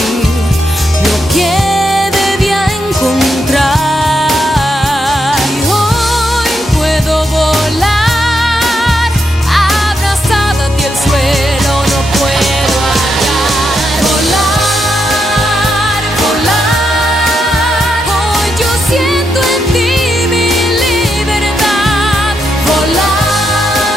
que debía encontrar.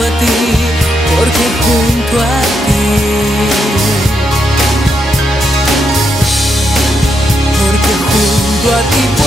A ti, porque junto a ti. Porque junto a ti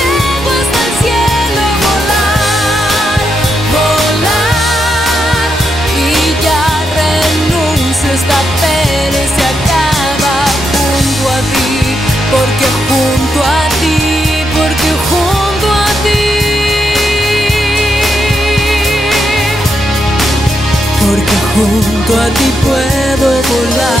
junto a ti puedo volar.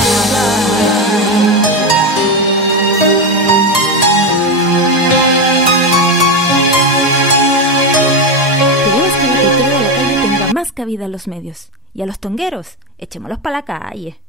Queremos que la cultura de la calle tenga más cabida a los medios. Y a los tongueros, echémoslos para la calle.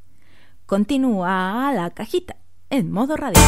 Continúa la cajita en modo radio.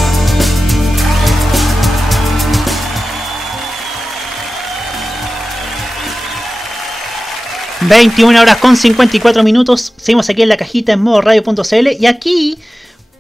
21 horas con 54 minutos. Seguimos aquí en la cajita en modo radio.cl. Y aquí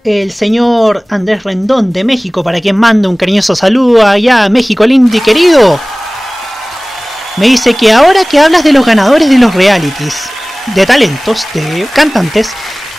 el señor Andrés Rendón de México, para quien mando un cariñoso saludo allá a México lindo y querido. Me dice que ahora que hablas de los ganadores de los realities, de talentos, de cantantes,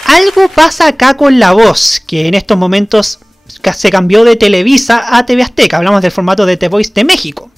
algo pasa acá con la voz, que en estos momentos se cambió de Televisa a TV Azteca. Hablamos del formato de The Voice de México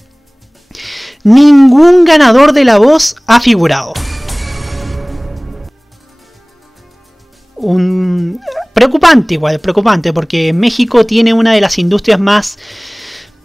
ningún ganador de la voz ha figurado. Un... Preocupante igual, preocupante, porque México tiene una de las industrias más,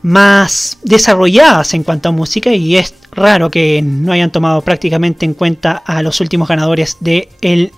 más desarrolladas en cuanto a música y es raro que no hayan tomado prácticamente en cuenta a los últimos ganadores del el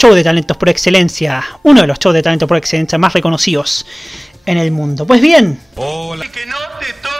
show de talentos por excelencia, uno de los shows de talentos por excelencia más reconocidos en el mundo. Pues bien. Hola. Que no te tomen por boludo.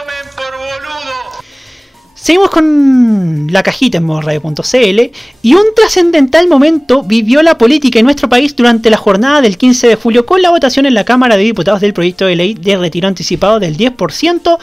Seguimos con la cajita en modoradio.cl y un trascendental momento vivió la política en nuestro país durante la jornada del 15 de julio con la votación en la Cámara de Diputados del proyecto de ley de retiro anticipado del 10%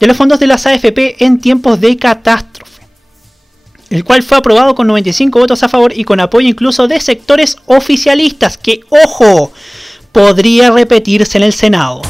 de los fondos de las AFP en tiempos de catástrofe, el cual fue aprobado con 95 votos a favor y con apoyo incluso de sectores oficialistas que, ojo, podría repetirse en el Senado.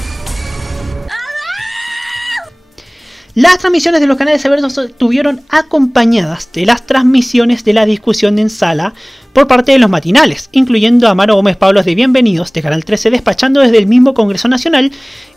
Las transmisiones de los canales abiertos estuvieron acompañadas de las transmisiones de la discusión en sala por parte de los matinales, incluyendo a Maro Gómez Pablos de Bienvenidos de Canal 13 despachando desde el mismo Congreso Nacional,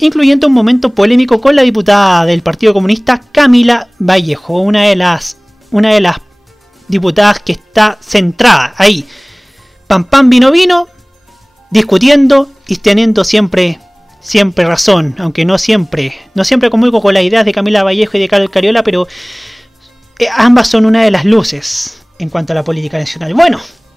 incluyendo un momento polémico con la diputada del Partido Comunista Camila Vallejo, una de las, una de las diputadas que está centrada ahí, pam pam vino vino, discutiendo y teniendo siempre siempre razón, aunque no siempre, no siempre conmigo con las ideas de Camila Vallejo y de Carlos Cariola, pero eh, ambas son una de las luces en cuanto a la política nacional. Bueno,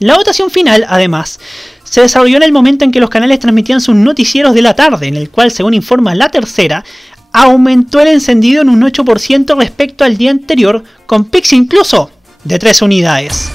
la votación final, además, se desarrolló en el momento en que los canales transmitían sus noticieros de la tarde, en el cual, según informa la tercera, aumentó el encendido en un 8% respecto al día anterior, con pics incluso de 3 unidades.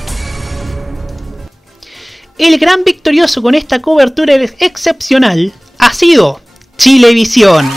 El gran victorioso con esta cobertura excepcional ha sido Chilevisión.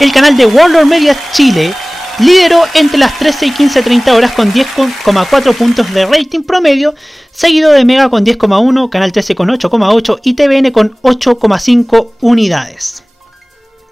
El canal de Warlord Media Chile lideró entre las 13 y 15.30 horas con 10,4 puntos de rating promedio, seguido de Mega con 10,1, Canal 13 con 8,8 y TVN con 8,5 unidades.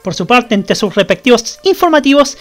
Por su parte, entre sus respectivos informativos,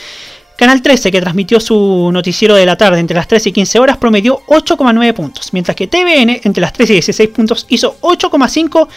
Canal 13, que transmitió su noticiero de la tarde entre las 13 y 15 horas, promedió 8,9 puntos, mientras que TVN entre las 13 y 16 puntos hizo 8,5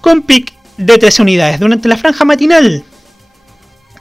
con pick de 13 unidades durante la franja matinal.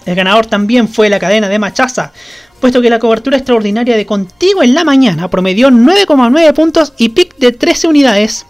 El ganador también fue la cadena de Machaza, puesto que la cobertura extraordinaria de Contigo en la mañana promedió 9,9 puntos y pick de 13 unidades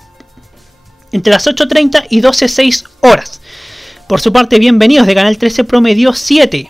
entre las 8.30 y 12.06 horas. Por su parte, bienvenidos de Canal 13 promedió 7.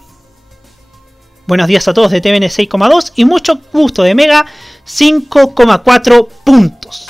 Buenos días a todos de TVN 6,2 y mucho gusto de Mega 5,4 puntos.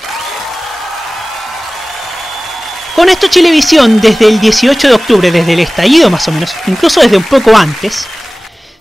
Con esto Chilevisión, desde el 18 de octubre, desde el estallido más o menos, incluso desde un poco antes,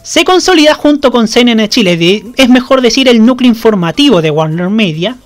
se consolida junto con CNN Chile, es mejor decir el núcleo informativo de Warner Media,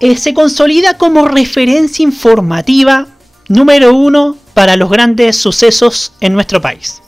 eh, se consolida como referencia informativa número uno para los grandes sucesos en nuestro país.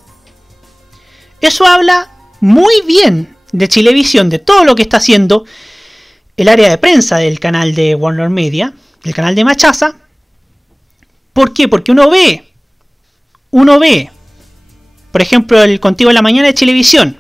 Eso habla muy bien de Chilevisión, de todo lo que está haciendo el área de prensa del canal de Warner Media, del canal de Machaza, ¿Por qué? Porque uno ve, uno ve, por ejemplo, el Contigo en la Mañana de Televisión.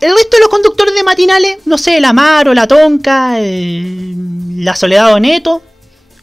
El resto de los conductores de matinales, no sé, el Amaro, la Tonca, la Soledad Neto,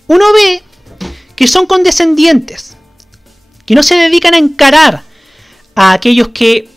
uno ve que son condescendientes, que no se dedican a encarar a aquellos que,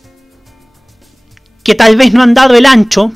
que tal vez no han dado el ancho,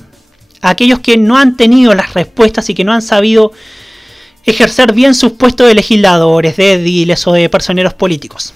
a aquellos que no han tenido las respuestas y que no han sabido ejercer bien sus puestos de legisladores, de ediles o de personeros políticos.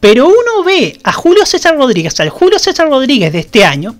Pero uno ve a Julio César Rodríguez, al Julio César Rodríguez de este año,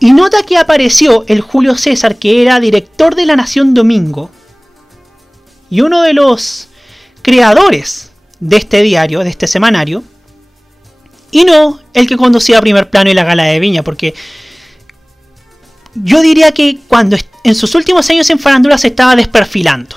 y nota que apareció el Julio César que era director de La Nación Domingo, y uno de los creadores de este diario, de este semanario, y no el que conducía a primer plano y la gala de Viña, porque yo diría que cuando en sus últimos años en farándula se estaba desperfilando.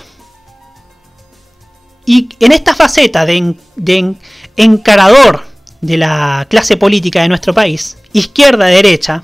Y en esta faceta de, de encarador de la clase política de nuestro país, izquierda, derecha,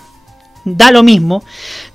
da lo mismo,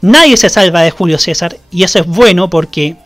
nadie se salva de Julio César y eso es bueno porque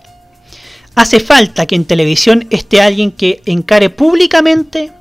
hace falta que en televisión esté alguien que encare públicamente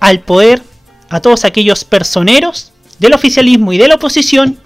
al poder a todos aquellos personeros del oficialismo y de la oposición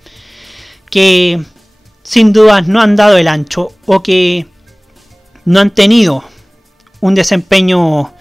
que sin duda no han dado el ancho o que no han tenido un desempeño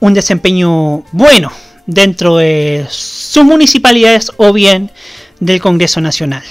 un desempeño bueno dentro de sus municipalidades o bien del Congreso Nacional.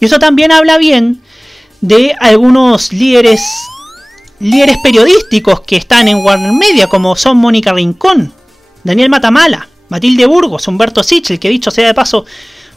Y eso también habla bien de algunos líderes líderes periodísticos que están en Warner Media, como son Mónica Rincón, Daniel Matamala, Matilde Burgos, Humberto Sichel, que dicho sea de paso,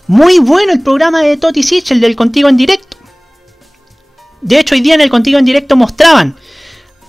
muy bueno el programa de Toti Sichel del Contigo en Directo. De hecho, hoy día en el Contigo en Directo mostraban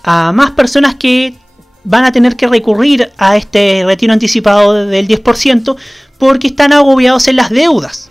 a más personas que van a tener que recurrir a este retiro anticipado del 10% porque están agobiados en las deudas.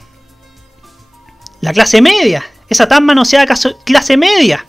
La clase media, esa tan manoseada clase media.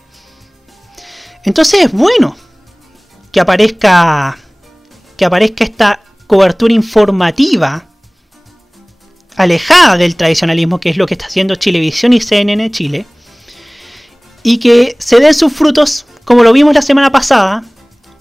Entonces es bueno que aparezca que aparezca esta cobertura informativa alejada del tradicionalismo, que es lo que está haciendo Chilevisión y CNN Chile, y que se den sus frutos, como lo vimos la semana pasada,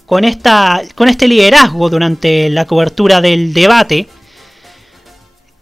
con, esta, con este liderazgo durante la cobertura del debate,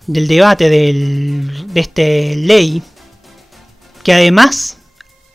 del debate del, de este ley, que además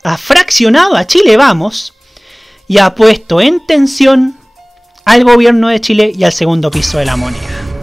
ha fraccionado a Chile Vamos y ha puesto en tensión al gobierno de Chile y al segundo piso de la moneda.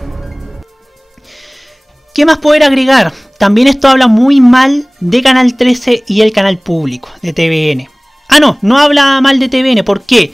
¿Qué más poder agregar? También esto habla muy mal de Canal 13 y el canal público de TVN. Ah, no, no habla mal de TVN. ¿Por qué?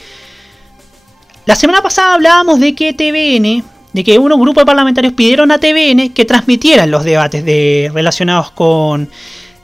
La semana pasada hablábamos de que TVN, de que unos grupos de parlamentarios pidieron a TVN que transmitieran los debates de, relacionados con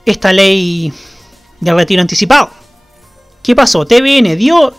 esta ley de retiro anticipado. ¿Qué pasó? TVN dio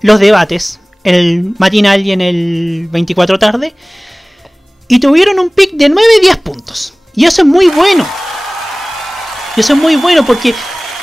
los debates el matinal y en el 24 tarde y tuvieron un pic de 9-10 puntos. Y eso es muy bueno. Y eso es muy bueno porque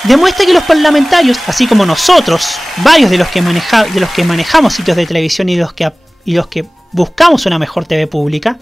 demuestra que los parlamentarios, así como nosotros, varios de los que, maneja, de los que manejamos sitios de televisión y los, que, y los que buscamos una mejor TV pública,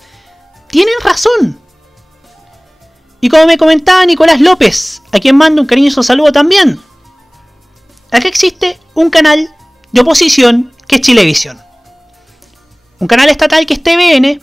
tienen razón. Y como me comentaba Nicolás López, a quien mando un cariñoso saludo también, acá existe un canal de oposición que es Chilevisión. Un canal estatal que es TVN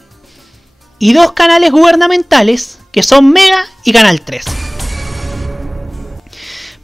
y dos canales gubernamentales que son Mega y Canal 3.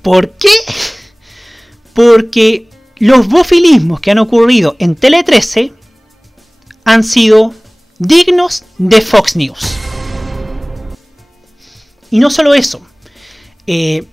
¿Por qué? Porque los bofilismos que han ocurrido en Tele 13 han sido dignos de Fox News. Y no solo eso. Eh,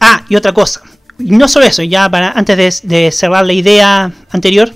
ah, y otra cosa. No solo eso, ya para antes de cerrar la idea anterior.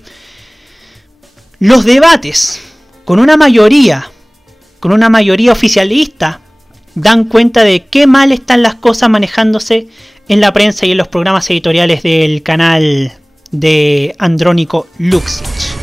Los debates con una mayoría, con una mayoría oficialista dan cuenta de qué mal están las cosas manejándose en la prensa y en los programas editoriales del canal de Andrónico Luxich.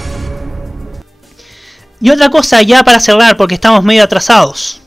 Y otra cosa ya para cerrar, porque estamos medio atrasados,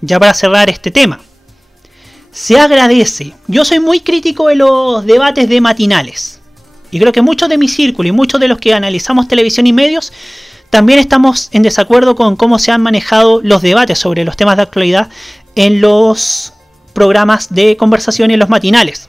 ya para cerrar este tema. Se agradece, yo soy muy crítico de los debates de matinales. Y creo que muchos de mi círculo y muchos de los que analizamos televisión y medios también estamos en desacuerdo con cómo se han manejado los debates sobre los temas de actualidad en los programas de conversación y en los matinales.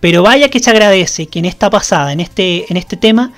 Pero vaya que se agradece que en esta pasada, en este, en este tema,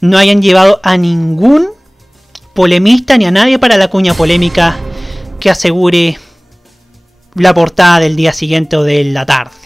no hayan llevado a ningún polemista ni a nadie para la cuña polémica que asegure la portada del día siguiente o de la tarde.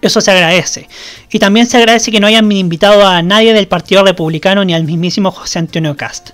Eso se agradece. Y también se agradece que no hayan invitado a nadie del Partido Republicano ni al mismísimo José Antonio Cast.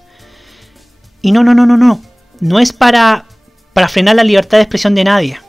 Y no, no, no, no, no. No es para, para frenar la libertad de expresión de nadie.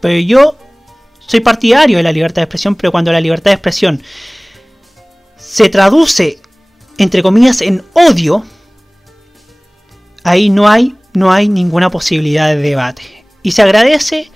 Pero yo soy partidario de la libertad de expresión, pero cuando la libertad de expresión se traduce, entre comillas, en odio, ahí no hay, no hay ninguna posibilidad de debate. Y se agradece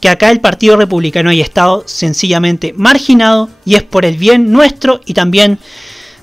que acá el Partido Republicano haya estado sencillamente marginado y es por el bien nuestro y también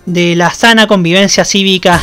de la sana convivencia cívica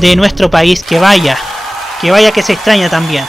de nuestro país que vaya, que vaya que se extraña también.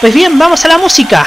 Pues bien, vamos a la música.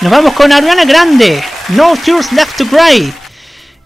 Nos vamos con Ariana Grande, No Tears Left to Cry.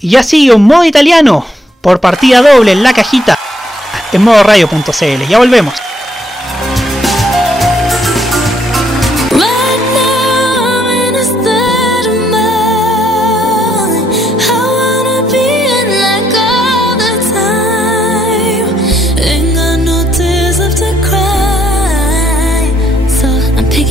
Y ya sigue un modo italiano por partida doble en la cajita en modo radio.cl. Ya volvemos.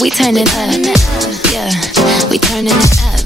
We turn it up. Yeah, we turning it up.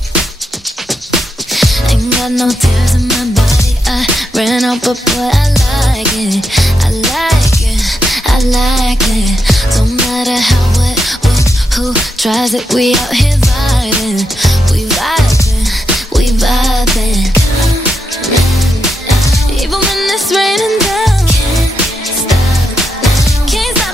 Ain't got no tears in my body. I ran out, but boy, I like it. I like it. I like it. Don't matter how, what, when, who tries it. We out here vibing. We vibing.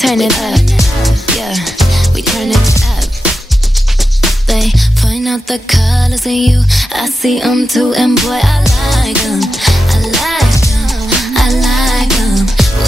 Turn it up. Yeah, we turn it up. They point out the colors in you. I see them too, and boy, I like them. I like them. I like them.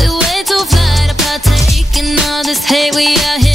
We way too fly to partake in all this hate. We out here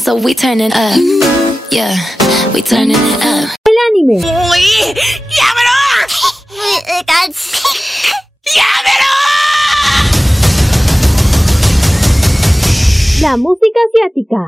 so we turn it up. Yeah, we turning it up. El anime. ¡Uy! ¡Llámelo! La música asiática.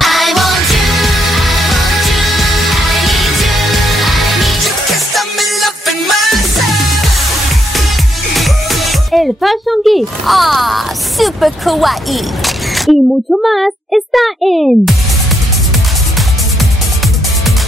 El Fashion Geek. Ah, super kawaii. Y mucho más está en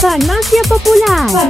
Farmacia Popular.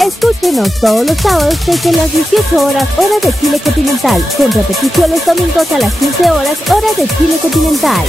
Escúchenos todos los sábados desde las 18 horas hora de Chile continental, con repetición los domingos a las 15 horas hora de Chile continental.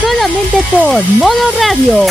Solamente por Modo Radio.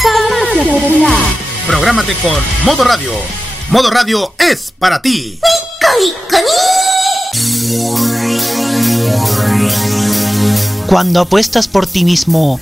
Farmacia Popular. Prográmate con Modo Radio. Modo Radio es para ti. Cuando apuestas por ti mismo,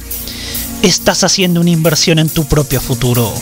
estás haciendo una inversión en tu propio futuro.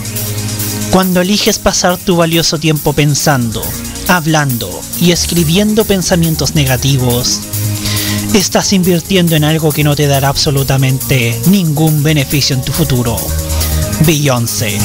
Cuando eliges pasar tu valioso tiempo pensando, hablando y escribiendo pensamientos negativos, estás invirtiendo en algo que no te dará absolutamente ningún beneficio en tu futuro. Beyoncé.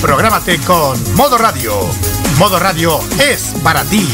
Prográmate con Modo Radio. Modo Radio es para ti.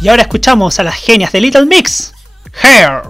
Y ahora escuchamos a las genias de Little Mix. Hair.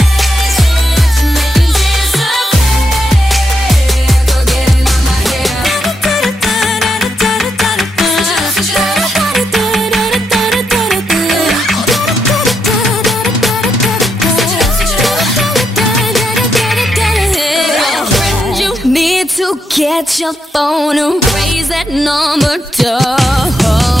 Get your phone and raise that number. Don't call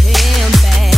him back,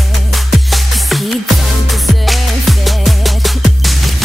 'cause he don't deserve it.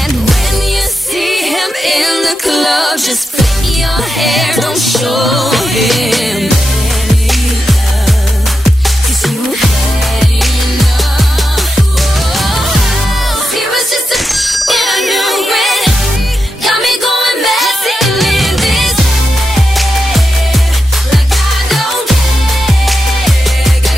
And when you see him in the club, just flick your hair, don't show him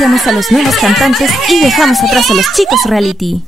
A los nuevos cantantes y dejamos atrás a los chicos reality.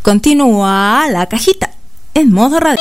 Continúa la cajita en modo radio.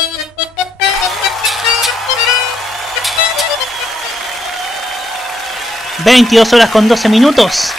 ...22 horas con 12 minutos...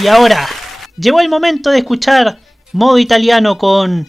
...y ahora... ...llegó el momento de escuchar... ...modo italiano con...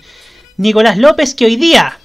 ...Nicolás López que hoy día...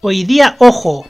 ...hoy día, ojo...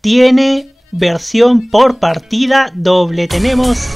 ...tiene versión por partida doble... ...tenemos...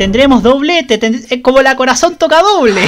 ...tendremos doblete... ten- eh, ...como la corazón toca doble...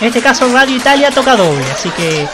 ...en este caso Radio Italia toca doble... ...así que...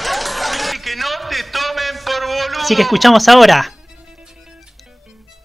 Así que escuchamos ahora...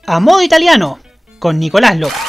...a modo italiano... ...con Nicolás López...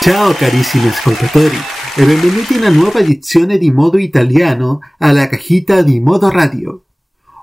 Ciao carissimi ascoltatori e benvenuti in una nuova edizione di Modo Italiano alla cajita di Modo Radio.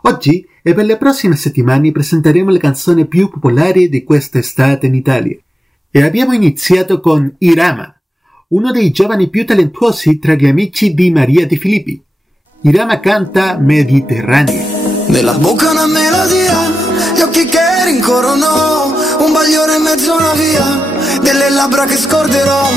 Oggi e per le prossime settimane presenteremo le canzoni più popolari di questa estate in Italia. E abbiamo iniziato con Irama, uno dei giovani più talentuosi tra gli amici di Maria Di Filippi. Irama canta Mediterraneo. Nella bocca una melodia, gli occhi che rincorrono, un bagliore in mezzo a una via, delle labbra che scorderò,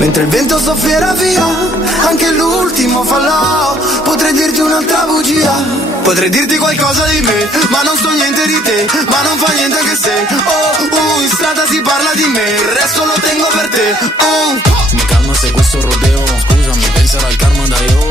Mentre il vento soffierà via, anche l'ultimo fallò. Potrei dirti un'altra bugia, potrei dirti qualcosa di me, ma non so niente di te, ma non fa niente anche se. Oh, uh, in strada si parla di me, il resto lo tengo per te. Uh. Mi calma se questo rodeo, scusami, penserà al karma da io.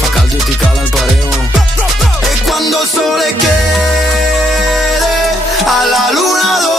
Fa caldo e ti cala il pareo. E quando il sole chiede alla luna dove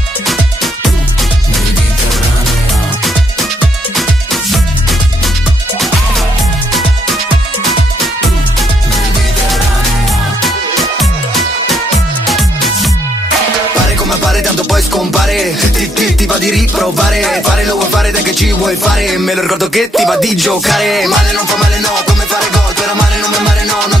di riprovare. Fare lo vuoi fare, dai che ci vuoi fare. Me lo ricordo che ti va di giocare. Male non fa male, no, come fare gol. Per amare non mi amare, no, non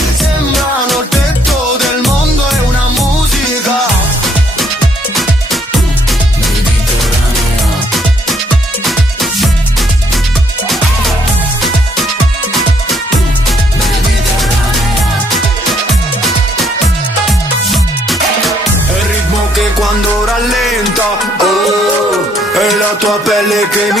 gave me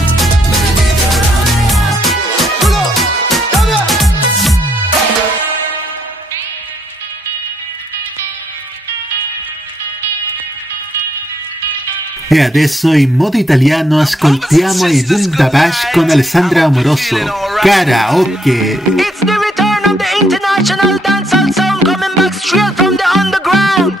adesso in modo italiano ascoltiamo i Boom Da Bash con Alessandra Amoroso. Karaoke! It's the return of the international dancehall sound coming back straight from the underground.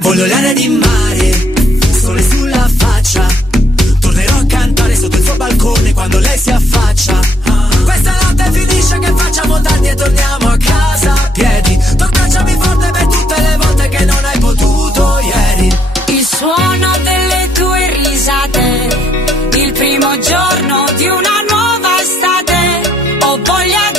Voglio l'aria di mare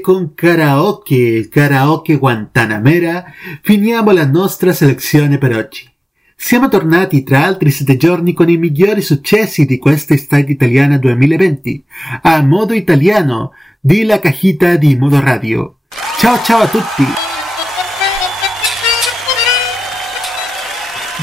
con karaoke, karaoke Guantanamera, finiamo la nostra selezione per oggi. Siamo tornati tra altri sette giorni con i migliori successi di questa estate italiana 2020, a modo italiano, di La Cajita di Modo Radio. Ciao ciao a tutti!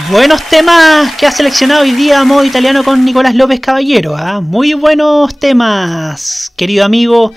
Buenos temas que ha seleccionado hoy día modo italiano con Nicolás López Caballero. ¿ah? Muy buenos temas, querido amigo,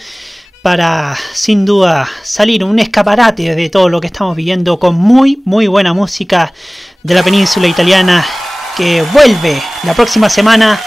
para sin duda salir un escaparate de todo lo que estamos viviendo con muy, muy buena música de la península italiana que vuelve la próxima semana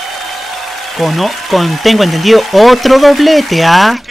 con, con tengo entendido, otro doblete. ¿ah?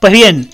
Pues bien.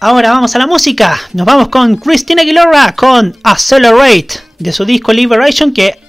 Ahora vamos a la música. Nos vamos con Christina Aguilera con Accelerate de su disco Liberation que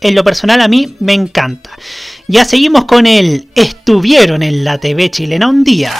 en lo personal a mí me encanta. Ya seguimos con el Estuvieron en la TV chilena un día.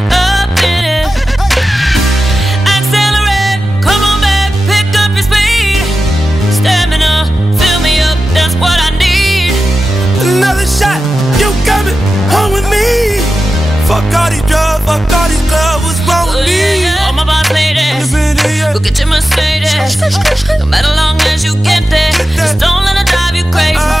No matter long as you get there, just don't let it drive you crazy.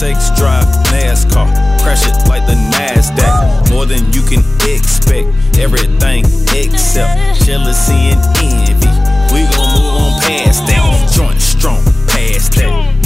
Sex drive, NASCAR, crash it like the NASDAQ. More than you can expect, everything except jealousy and envy. We gon' move on past that, joint strong, past that.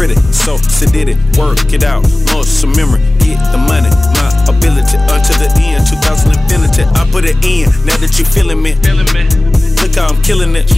Pretty, so sedated, work it out, muscle memory, get the money, my ability until the end, 2000 infinity, I put it in, now that you feeling me, look how I'm killing it,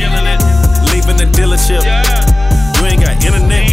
leaving the dealership, you ain't got internet,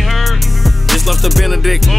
just left the Benedict,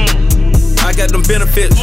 I got them benefits,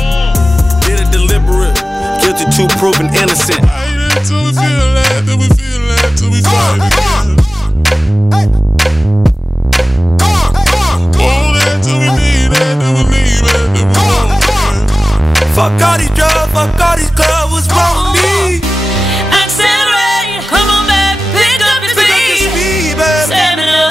did it deliberate, guilty to proven innocent. I ain't Till we feel that, till we feel that, till we fight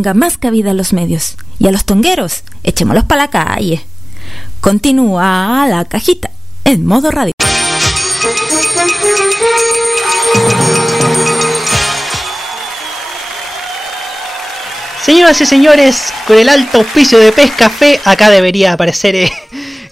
tenga más cabida en los medios. Y a los tongueros, echémoslos para la calle. Continúa la cajita en modo radio. Señoras y señores, con el alto auspicio de Pescafé, acá debería aparecer eh,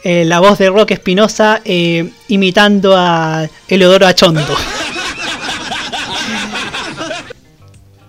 eh, la voz de Roque Espinosa eh, imitando a Eleodoro Achondo.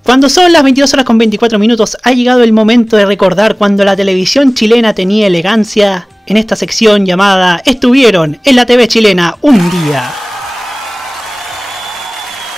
Cuando son las 22 horas con 24 minutos, ha llegado el momento de recordar cuando la televisión chilena tenía elegancia en esta sección llamada Estuvieron en la TV chilena un día.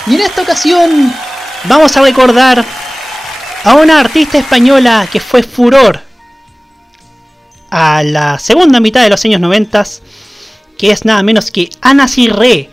Y en esta ocasión vamos a recordar a una artista española que fue furor a la segunda mitad de los años 90, que es nada menos que Ana Cirré,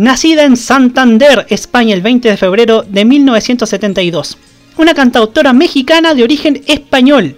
nacida en Santander, España, el 20 de febrero de 1972. Una cantautora mexicana de origen español.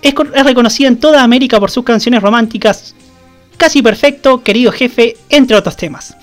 Es, reconocida en toda América por sus canciones románticas Casi Perfecto, Querido Jefe, entre otros temas.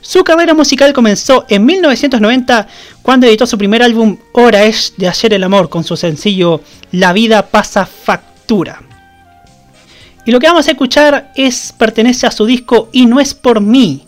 Su carrera musical comenzó en 1990 cuando editó su primer álbum Hora es de ayer el amor con su sencillo La vida pasa factura. Y lo que vamos a escuchar es pertenece a su disco Y no es por mí,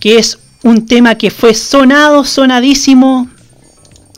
que es un tema que fue sonado, sonadísimo,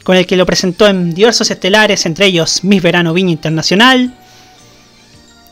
con el que lo presentó en diversos estelares, entre ellos Miss Verano Viña Internacional,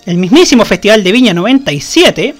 el mismísimo Festival de Viña 97,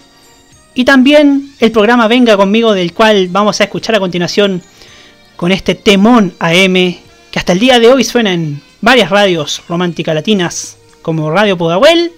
y también el programa Venga conmigo del cual vamos a escuchar a continuación con este temón AM que hasta el día de hoy suena en varias radios románticas latinas como Radio Pudahuel,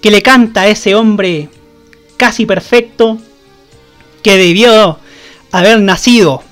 que le canta a ese hombre casi perfecto que debió haber nacido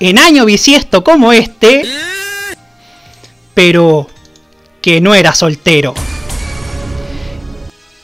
en año bisiesto como este, pero que no era soltero.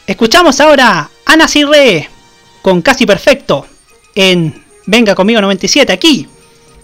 Escuchamos ahora a Ana Cirre con Casi Perfecto en Venga conmigo 97 aquí.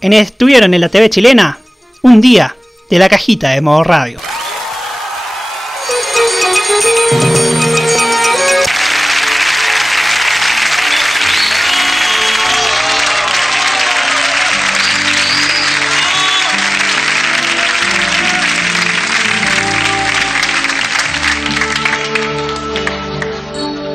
En estuvieron en la TV chilena un día de la cajita de modo radio.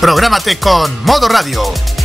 Prográmate con Modo Radio.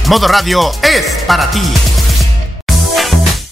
Modo Radio es para ti.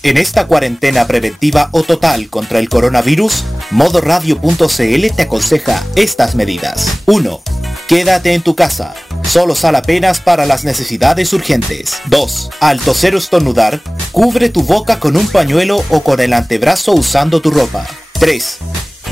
En esta cuarentena preventiva o total contra el coronavirus, modoradio.cl te aconseja estas medidas. 1. Quédate en tu casa. Solo sal apenas para las necesidades urgentes. 2. Al toser o estornudar, cubre tu boca con un pañuelo o con el antebrazo usando tu ropa. 3.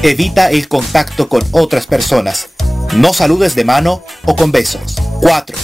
Evita el contacto con otras personas. No saludes de mano o con besos. 4.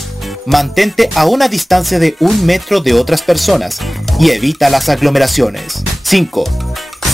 Mantente a una distancia de un metro de otras personas y evita las aglomeraciones. 5.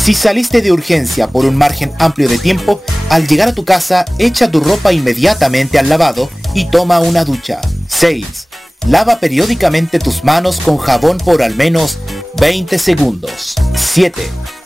Si saliste de urgencia por un margen amplio de tiempo, al llegar a tu casa echa tu ropa inmediatamente al lavado y toma una ducha. 6. Lava periódicamente tus manos con jabón por al menos 20 segundos. 7.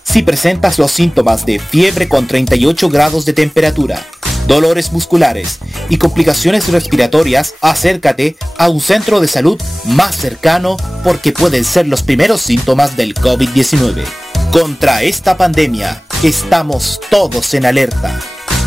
Si presentas los síntomas de fiebre con 38 grados de temperatura, dolores musculares y complicaciones respiratorias, acércate a un centro de salud más cercano porque pueden ser los primeros síntomas del COVID-19. Contra esta pandemia estamos todos en alerta,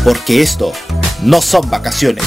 porque esto no son vacaciones,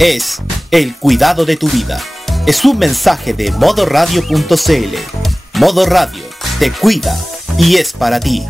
es el cuidado de tu vida. Es un mensaje de modoradio.cl. Modo Radio te cuida y es para ti.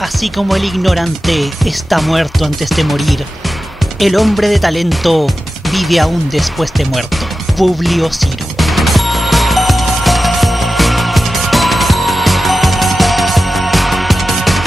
Así como el ignorante está muerto antes de morir, el hombre de talento vive aún después de muerto. Publio Ciro.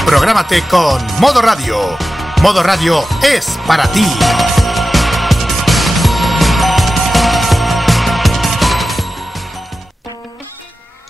Prográmate con Modo Radio. Modo Radio es para ti.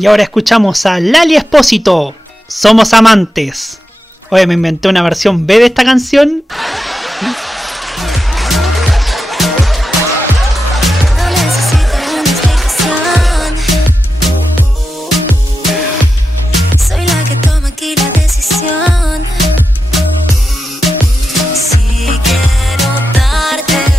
Y ahora escuchamos a Lali Espósito. Somos amantes. Oye, me inventé una versión B de esta canción.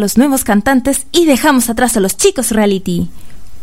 Los nuevos cantantes y dejamos atrás a los chicos reality.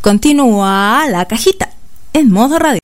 Continúa la cajita en modo radio.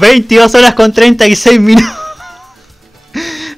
...22 horas con 36 minutos...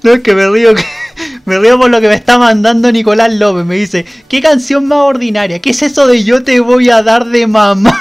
No es que me río que... Me río por lo que me está mandando Nicolás López. Me dice, ¿qué canción más ordinaria? ¿Qué es eso de yo te voy a dar de mamá?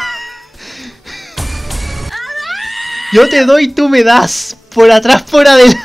Yo te doy, tú me das. Por atrás, por adelante.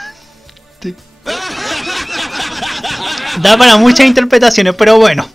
Da para muchas interpretaciones, pero bueno.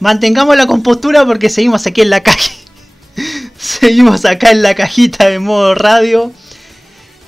Mantengamos la compostura porque seguimos aquí en la calle. Seguimos acá en la cajita de modo radio.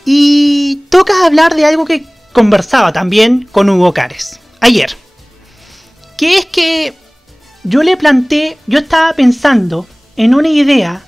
Y toca hablar de algo que conversaba también con Hugo Cares ayer. Que es que yo le planteé, yo estaba pensando en una idea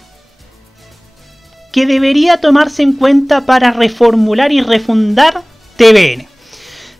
que debería tomarse en cuenta para reformular y refundar TVN,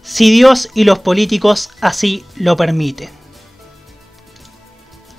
si Dios y los políticos así lo permiten.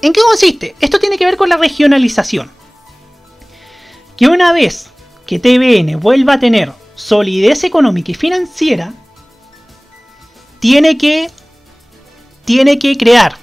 ¿En qué consiste? Esto tiene que ver con la regionalización. Que una vez que TVN vuelva a tener solidez económica y financiera, tiene que, tiene que crear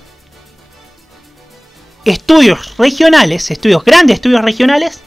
estudios regionales, estudios grandes, estudios regionales,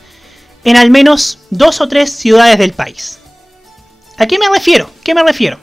en al menos dos o tres ciudades del país. ¿A qué me refiero? ¿Qué me refiero?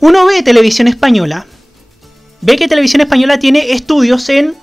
Uno ve televisión española, ve que televisión española tiene estudios en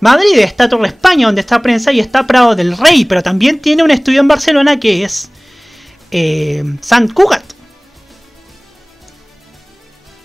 Madrid, está Torre España, donde está prensa, y está Prado del Rey, pero también tiene un estudio en Barcelona que es eh, Sant Cugat.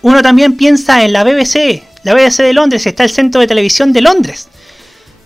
Uno también piensa en la BBC, la BBC de Londres, está el centro de televisión de Londres.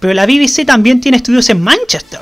Pero la BBC también tiene estudios en Manchester.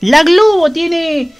La Globo tiene,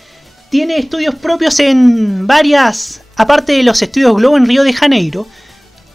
tiene estudios propios en varias, aparte de los estudios Globo en Río de Janeiro,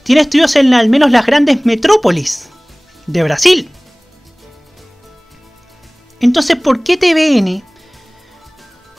tiene estudios en al menos las grandes metrópolis de Brasil. Entonces, ¿por qué TVN,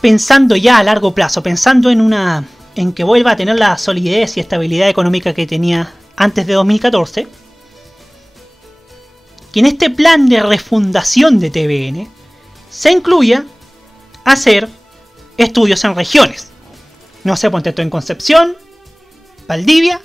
pensando ya a largo plazo, pensando en una en que vuelva a tener la solidez y estabilidad económica que tenía antes de 2014, que en este plan de refundación de TVN se incluya hacer estudios en regiones. No sé, ponte en Concepción, Valdivia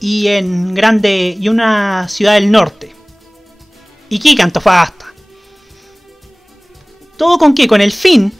y en grande y una ciudad del norte. Iquique, Antofagasta. ¿Todo con qué? Con el fin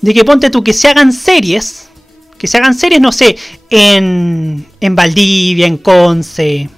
de que ponte tú que se hagan series, que se hagan series, no sé, en, en Valdivia, en Conce.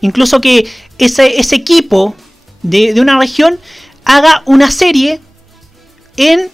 Incluso que ese, equipo de, de una región haga una serie en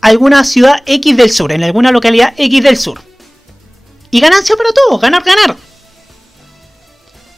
alguna ciudad X del sur, en alguna localidad X del sur. Y ganancia para todos, ganar, ganar.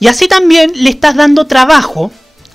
Y así también le estás dando trabajo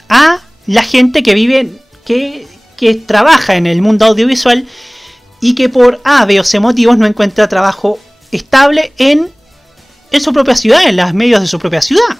a la gente que vive, que, que trabaja en el mundo audiovisual y que por A, B o C motivos no encuentra trabajo estable en, en su propia ciudad, en los medios de su propia ciudad.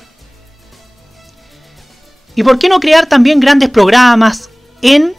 ¿Y por qué no crear también grandes programas en,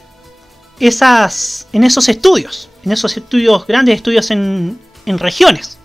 esas, en esos estudios? En esos estudios, grandes estudios en, regiones.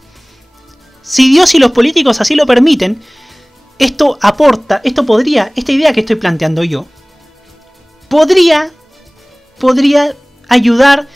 Si Dios y los políticos así lo permiten, esto aporta, esto podría, esta idea que estoy planteando yo, podría, podría ayudar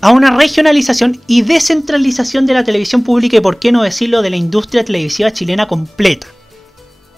a una regionalización y descentralización de la televisión pública y por qué no decirlo de la industria televisiva chilena completa.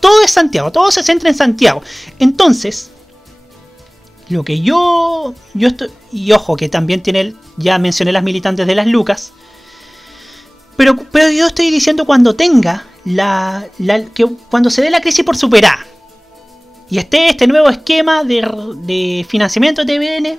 Todo es Santiago, todo se centra en Santiago. Entonces, lo que yo, yo estoy, y ojo que también tiene, ya mencioné las militantes de las Lucas, pero, pero yo estoy diciendo cuando tenga la, que cuando se dé la crisis por superar y esté este nuevo esquema de, de financiamiento de TVN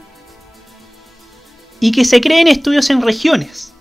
y que se creen estudios en regiones.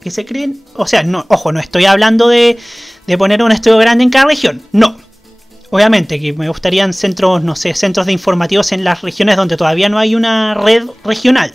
Que se creen, o sea, no, ojo, no estoy hablando de, de poner un estudio grande en cada región, no. Obviamente que me gustarían centros, no sé, centros de informativos en las regiones donde todavía no hay una red regional.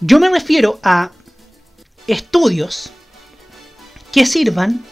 Yo me refiero a estudios que sirvan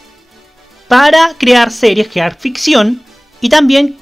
para crear series, crear ficción y también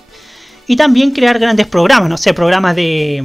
y también crear grandes programas, no sé, programas de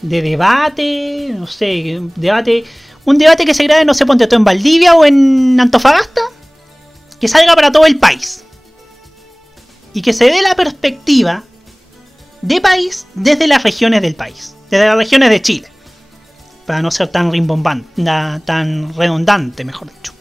de debate, no sé, debate, un debate que se grabe, no sé, ponte todo en Valdivia o en Antofagasta, que salga para todo el país. Y que se dé la perspectiva de país desde las regiones del país, desde las regiones de Chile, para no ser tan rimbombante, tan redundante, mejor dicho.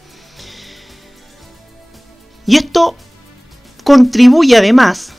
Y esto contribuye además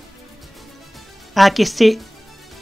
a que se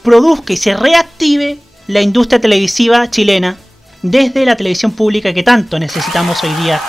produzca y se reactive la industria televisiva chilena desde la televisión pública que tanto necesitamos hoy día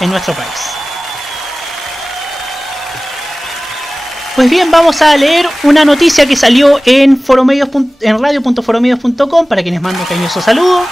en nuestro país. Pues bien, vamos a leer una noticia que salió en, en radio.foromedios.com para quienes mando un cariñoso saludo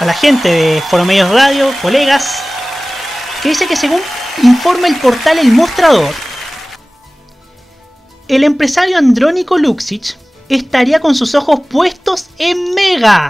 a la gente de Foromedios Radio, colegas, que dice que según informa el portal El Mostrador, el empresario Andrónico Luxic estaría con sus ojos puestos en Mega.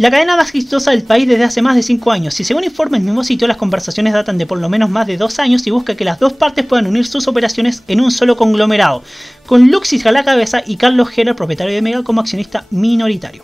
La cadena más exitosa del país desde hace más de 5 años, y según informa el mismo sitio, las conversaciones datan de por lo menos más de 2 años y busca que las dos partes puedan unir sus operaciones en un solo conglomerado, con Luxis a la cabeza y Carlos Gera, propietario de Mega, como accionista minoritario.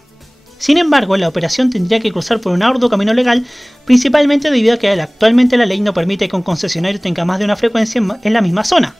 Sin embargo, la operación tendría que cruzar por un arduo camino legal, principalmente debido a que actualmente la ley no permite que un concesionario tenga más de una frecuencia en la misma zona.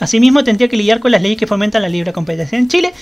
Asimismo, tendría que lidiar con las leyes que fomentan la libre competencia en Chile,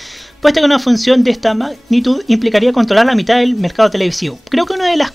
puesto que una función de esta magnitud implicaría controlar la mitad del mercado televisivo. Creo que una de las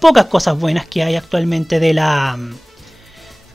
pocas cosas buenas que hay actualmente de la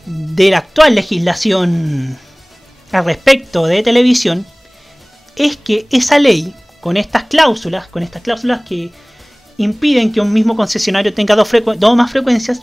de la actual legislación al respecto de televisión es que esa ley con estas cláusulas, con estas cláusulas que impiden que un mismo concesionario tenga dos, dos más frecuencias,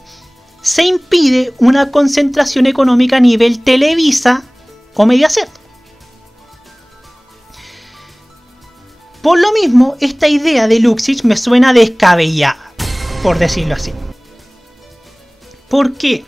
se impide una concentración económica a nivel Televisa o Mediaset. Por lo mismo, esta idea de Luxich me suena descabellada, por decirlo así. ¿Por qué?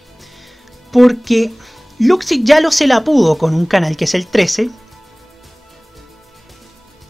Porque Luxich ya lo se la pudo con un canal que es el 13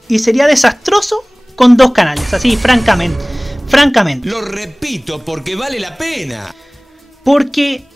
y sería desastroso con dos canales, así francamente. Francamente. Lo repito porque vale la pena. Porque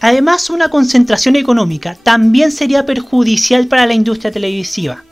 además una concentración económica también sería perjudicial para la industria televisiva.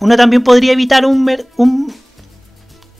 Uno también podría evitar un,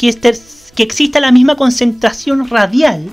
este- que exista la misma concentración radial,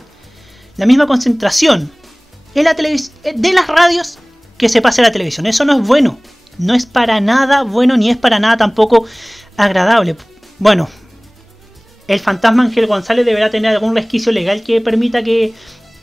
la misma concentración en la televis- de las radios que se pase a la televisión. Eso no es bueno. No es para nada bueno ni es para nada tampoco agradable. Bueno, el fantasma Ángel González deberá tener algún resquicio legal que permita que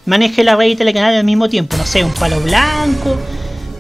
maneje la red y telecanal al mismo tiempo. No sé, un palo blanco.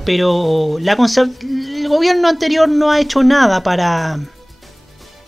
Pero la el gobierno anterior no ha hecho nada para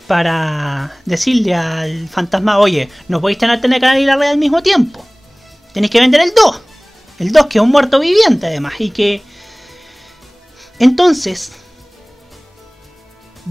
para decirle al fantasma, oye, no podéis tener telecanal y la red al mismo tiempo. Tenéis que vender el 2. El 2 que es un muerto viviente además. Y que... Entonces,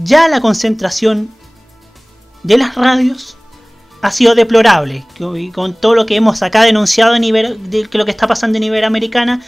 ya la concentración de las radios ha sido deplorable. Y con todo lo que hemos acá denunciado en Iber- de lo que está pasando en Iberoamericana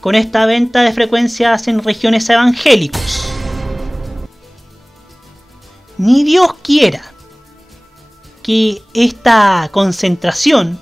con esta venta de frecuencias en regiones evangélicos. Ni Dios quiera que esta concentración,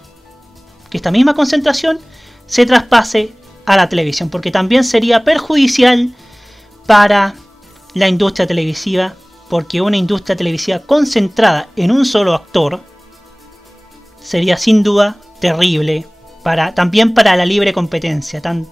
que esta misma concentración se traspase a la televisión, porque también sería perjudicial para la industria televisiva, porque una industria televisiva concentrada en un solo actor sería sin duda terrible para también para la libre competencia, tan,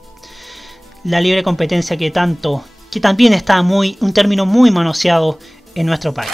la libre competencia que tanto que también está muy un término muy manoseado en nuestro país.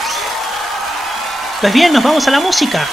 Pues bien, nos vamos a la música.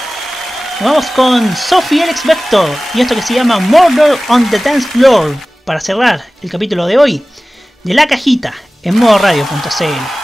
Nos vamos con Sophie Alex Vector y esto que se llama Murder on the Dance Floor para cerrar el capítulo de hoy de la cajita en modoradio.cl.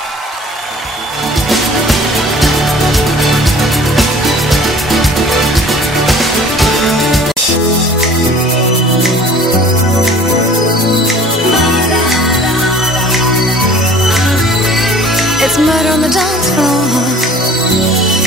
murder on the dance floor.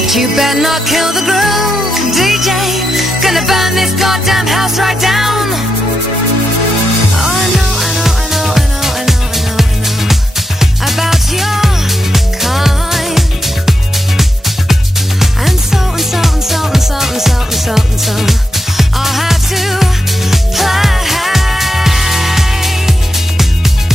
But you better not kill the groove, DJ. Gonna burn this goddamn house right down.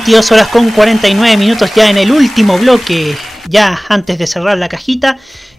22 horas con 49 minutos ya en el último bloque, ya antes de cerrar la cajita.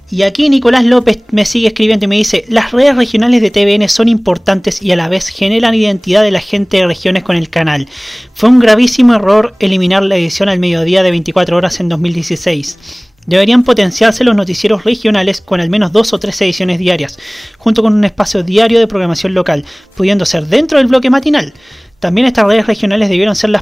Y aquí Nicolás López me sigue escribiendo y me dice, las redes regionales de TVN son importantes y a la vez generan identidad de la gente de regiones con el canal. Fue un gravísimo error eliminar la edición al mediodía de 24 horas en 2016. Deberían potenciarse los noticieros regionales con al menos dos o tres ediciones diarias, junto con un espacio diario de programación local, pudiendo ser dentro del bloque matinal. También estas redes regionales debieron ser las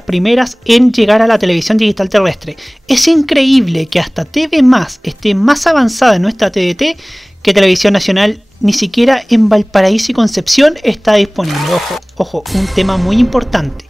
primeras en llegar a la televisión digital terrestre. Es increíble que hasta TV esté más avanzada en nuestra TDT que Televisión Nacional. Ni siquiera en Valparaíso y Concepción está disponible. Ojo, ojo, un tema muy importante.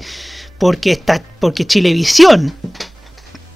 Porque, está, porque Chilevisión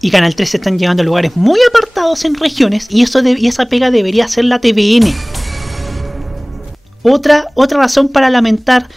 y Canal 3 están llegando a lugares muy apartados en regiones y, eso y esa pega debería ser la TVN. Otra, otra razón para lamentar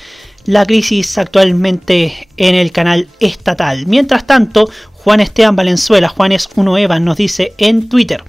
la crisis actualmente en el canal estatal. Mientras tanto, Juan Esteban Valenzuela, Juanes 1 Evan, nos dice en Twitter.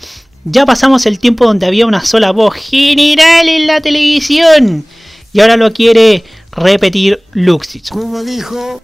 Ya pasamos el tiempo donde había una sola voz general en la televisión. Y ahora lo quiere repetir Luxich. Como dijo.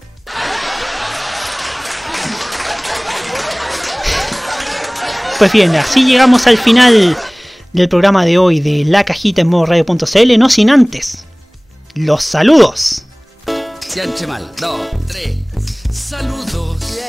Pues bien, así llegamos al final del programa de hoy de La Cajita en modo radio.cl, no sin antes los saludos. Se anche mal. Dos, tres. Saludos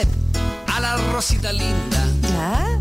a la Rosita linda. ¿Ya?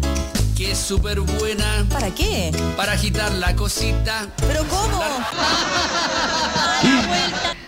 Que es súper buena. ¿Para qué? Para agitar la cosita. ¿Pero cómo?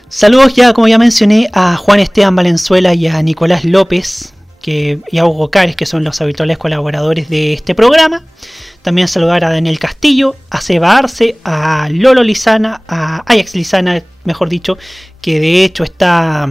Saludos ya, como ya mencioné, a Juan Esteban Valenzuela y a Nicolás López que, y a Hugo Cares, que son los habituales colaboradores de este programa. También saludar a Daniel Castillo, a Seba Arce, a Lolo Lizana, a Ajax Lizana, mejor dicho, que de hecho está,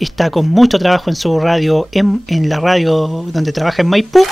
está con mucho trabajo en su radio, en, la radio donde trabaja en Maipú.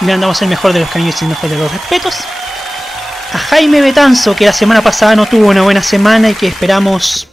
Le mandamos el mejor de los cariños y el mejor de los respetos. a Jaime Betanzo, que la semana pasada no tuvo una buena semana y que esperamos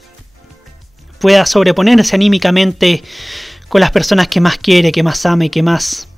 pueda sobreponerse anímicamente con las personas que más quiere, que más ama y que más,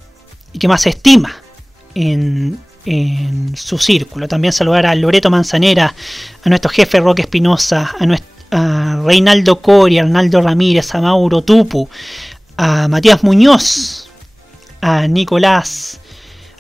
y que más estima en, en su círculo. También saludar a Loreto Manzanera, a nuestro jefe Roque Espinosa, a, nuestro, Reinaldo Cori, a Arnaldo Ramírez, a Mauro Tupu, a Matías Muñoz, a Nicolás,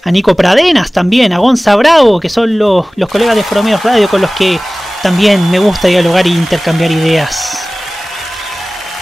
a Nico Pradenas también, a Gonza Bravo, que son los, los colegas de Foromeos Radio con los que también me gusta dialogar e intercambiar ideas.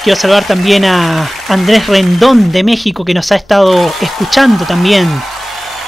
Quiero saludar también a Andrés Rendón de México que nos ha estado escuchando también.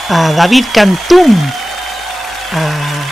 A David Cantum. A,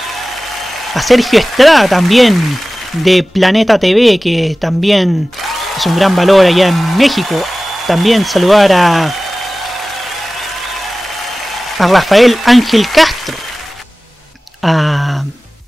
a Sergio Estrada también de Planeta TV que también es un gran valor allá en México. También saludar a, a Rafael Ángel Castro. A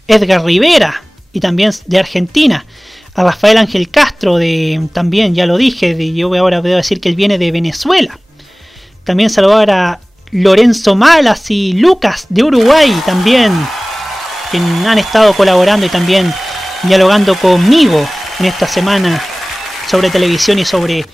Edgar Rivera y también de Argentina a Rafael Ángel Castro, de también, ya lo dije, de, yo ahora voy a decir que él viene de Venezuela. También saludar a Lorenzo Malas y Lucas de Uruguay también, que han estado colaborando y también dialogando conmigo en esta semana sobre televisión y sobre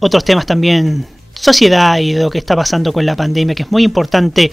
otros temas también, sociedad y lo que está pasando con la pandemia, que es muy importante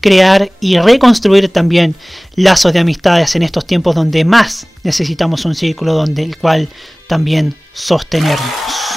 crear y reconstruir también lazos de amistades en estos tiempos donde más necesitamos un círculo donde el cual también sostenernos.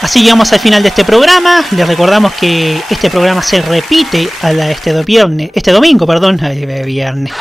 Así llegamos al final de este programa. Les recordamos que este programa se repite a la, este, viernes, este domingo, perdón, viernes.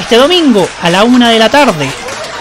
Este domingo a la una de la tarde.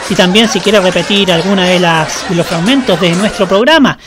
Y también si quiere repetir alguna de, las, los fragmentos de nuestro programa,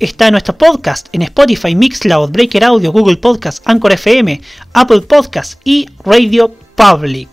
está nuestro podcast en Spotify, Mixcloud, Breaker Audio, Google Podcast, Anchor FM, Apple Podcast y Radio Public.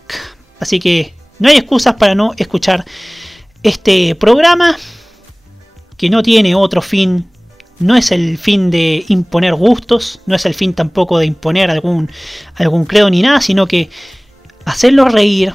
Así que no hay excusas para no escuchar este programa que no tiene otro fin. No es el fin de imponer gustos, no es el fin tampoco de imponer algún, algún credo ni nada, sino que hacerlo reír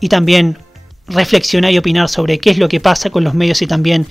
y también reflexionar y opinar sobre qué es lo que pasa con los medios y también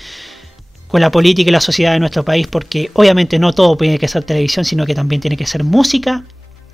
con la política y la sociedad de nuestro país, porque obviamente no todo tiene que ser televisión, sino que también tiene que ser música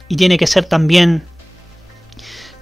y tiene que ser también,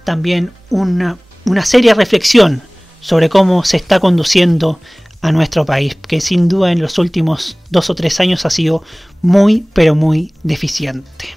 también una, una seria reflexión sobre cómo se está conduciendo a nuestro país, que sin duda en los últimos dos o tres años ha sido muy, pero muy deficiente.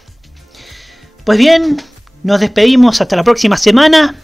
Pues bien, nos despedimos hasta la próxima semana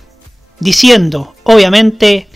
diciendo, obviamente,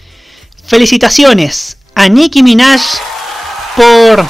felicitaciones a Nicki Minaj por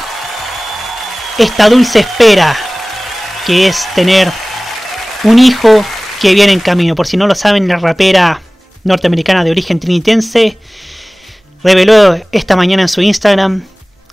esta dulce espera que es tener un hijo que viene en camino. Por si no lo saben, la rapera norteamericana de origen trinitense reveló esta mañana en su Instagram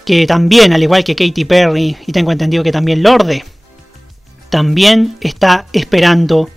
que también, al igual que Katy Perry, y tengo entendido que también Lorde, también está esperando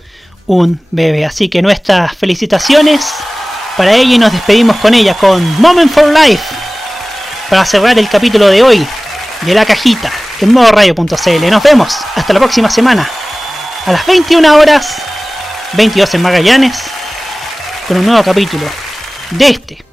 un bebé. Así que nuestras felicitaciones para ella y nos despedimos con ella con Moment for Life para cerrar el capítulo de hoy de la cajita en modo radio.cl. Nos vemos hasta la próxima semana a las 21 horas 22 en Magallanes con un nuevo capítulo de este,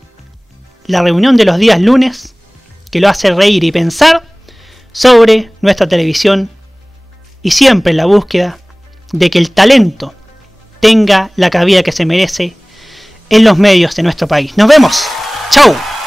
la reunión de los días lunes que lo hace reír y pensar sobre nuestra televisión y siempre en la búsqueda de que el talento tenga la cabida que se merece en los medios de nuestro país. Nos vemos. Chau.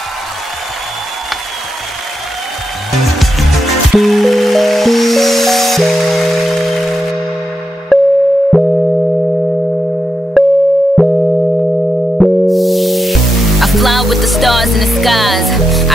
Stars in the skies.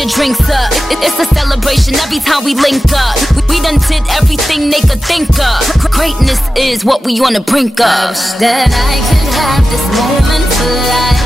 Your drinks up. It- it- it's a celebration every time we link up. We, done did everything they could think of. Greatness is what we on the brink of. that I could have this moment for life,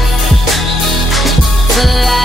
for life,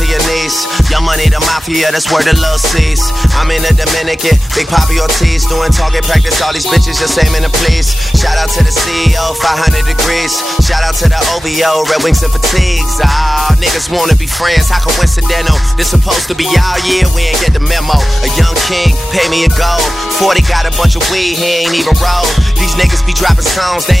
to your knees. Young money, the mafia, that's where the love sees. I'm in the Dominican, Big Poppy Ortiz, doing target practice. All these bitches just aiming to please. Shout out to the CEO, 500 degrees. Shout out to the OVO, Red Wings and Fatigues. Ah, niggas wanna be friends, how coincidental? This supposed to be our year, we ain't get the memo. A young king, pay me a gold. 40 got a bunch of weed, he ain't even roll. These niggas be dropping songs, they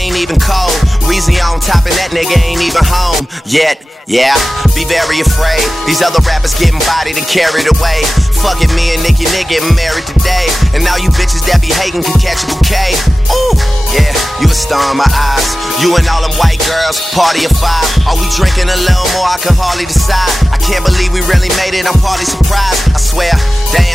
ain't even cold. Weezy on top, and that nigga ain't even home yet. Yeah, be very afraid. These other rappers getting bodied and carried away. Fuck it, me and Nicki Nick getting married today. And now you bitches that be hating can catch a bouquet. Ooh, yeah, you a star in my eyes. You and all them white girls, party of five. Are we drinking a little more? I can hardly decide. I can't believe we really made it. I'm partly surprised. I swear, damn,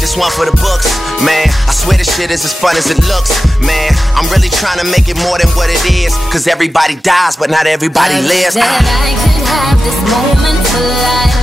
this one for the books, man. I swear this shit is as fun as it looks, man. I'm really trying to make it more than what it is. Cause everybody dies, but not everybody lives. That ah. I could have this moment for life,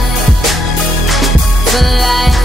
for life,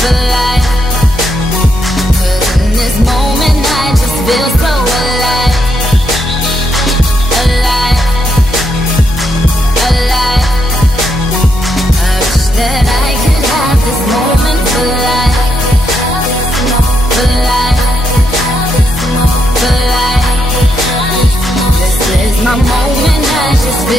for life. 'Cause in this moment I just feel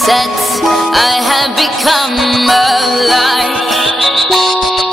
sunset. I have become alive.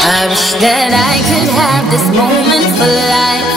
I wish that I could have this moment for life,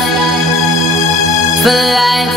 for life,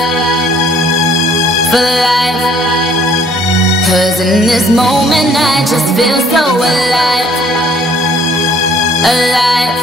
for life. Cause in this moment I just feel so alive, alive,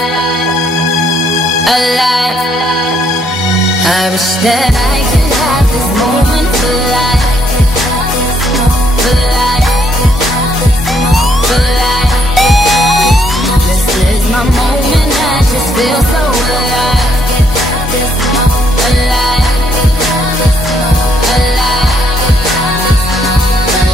alive. I wish that I could have this moment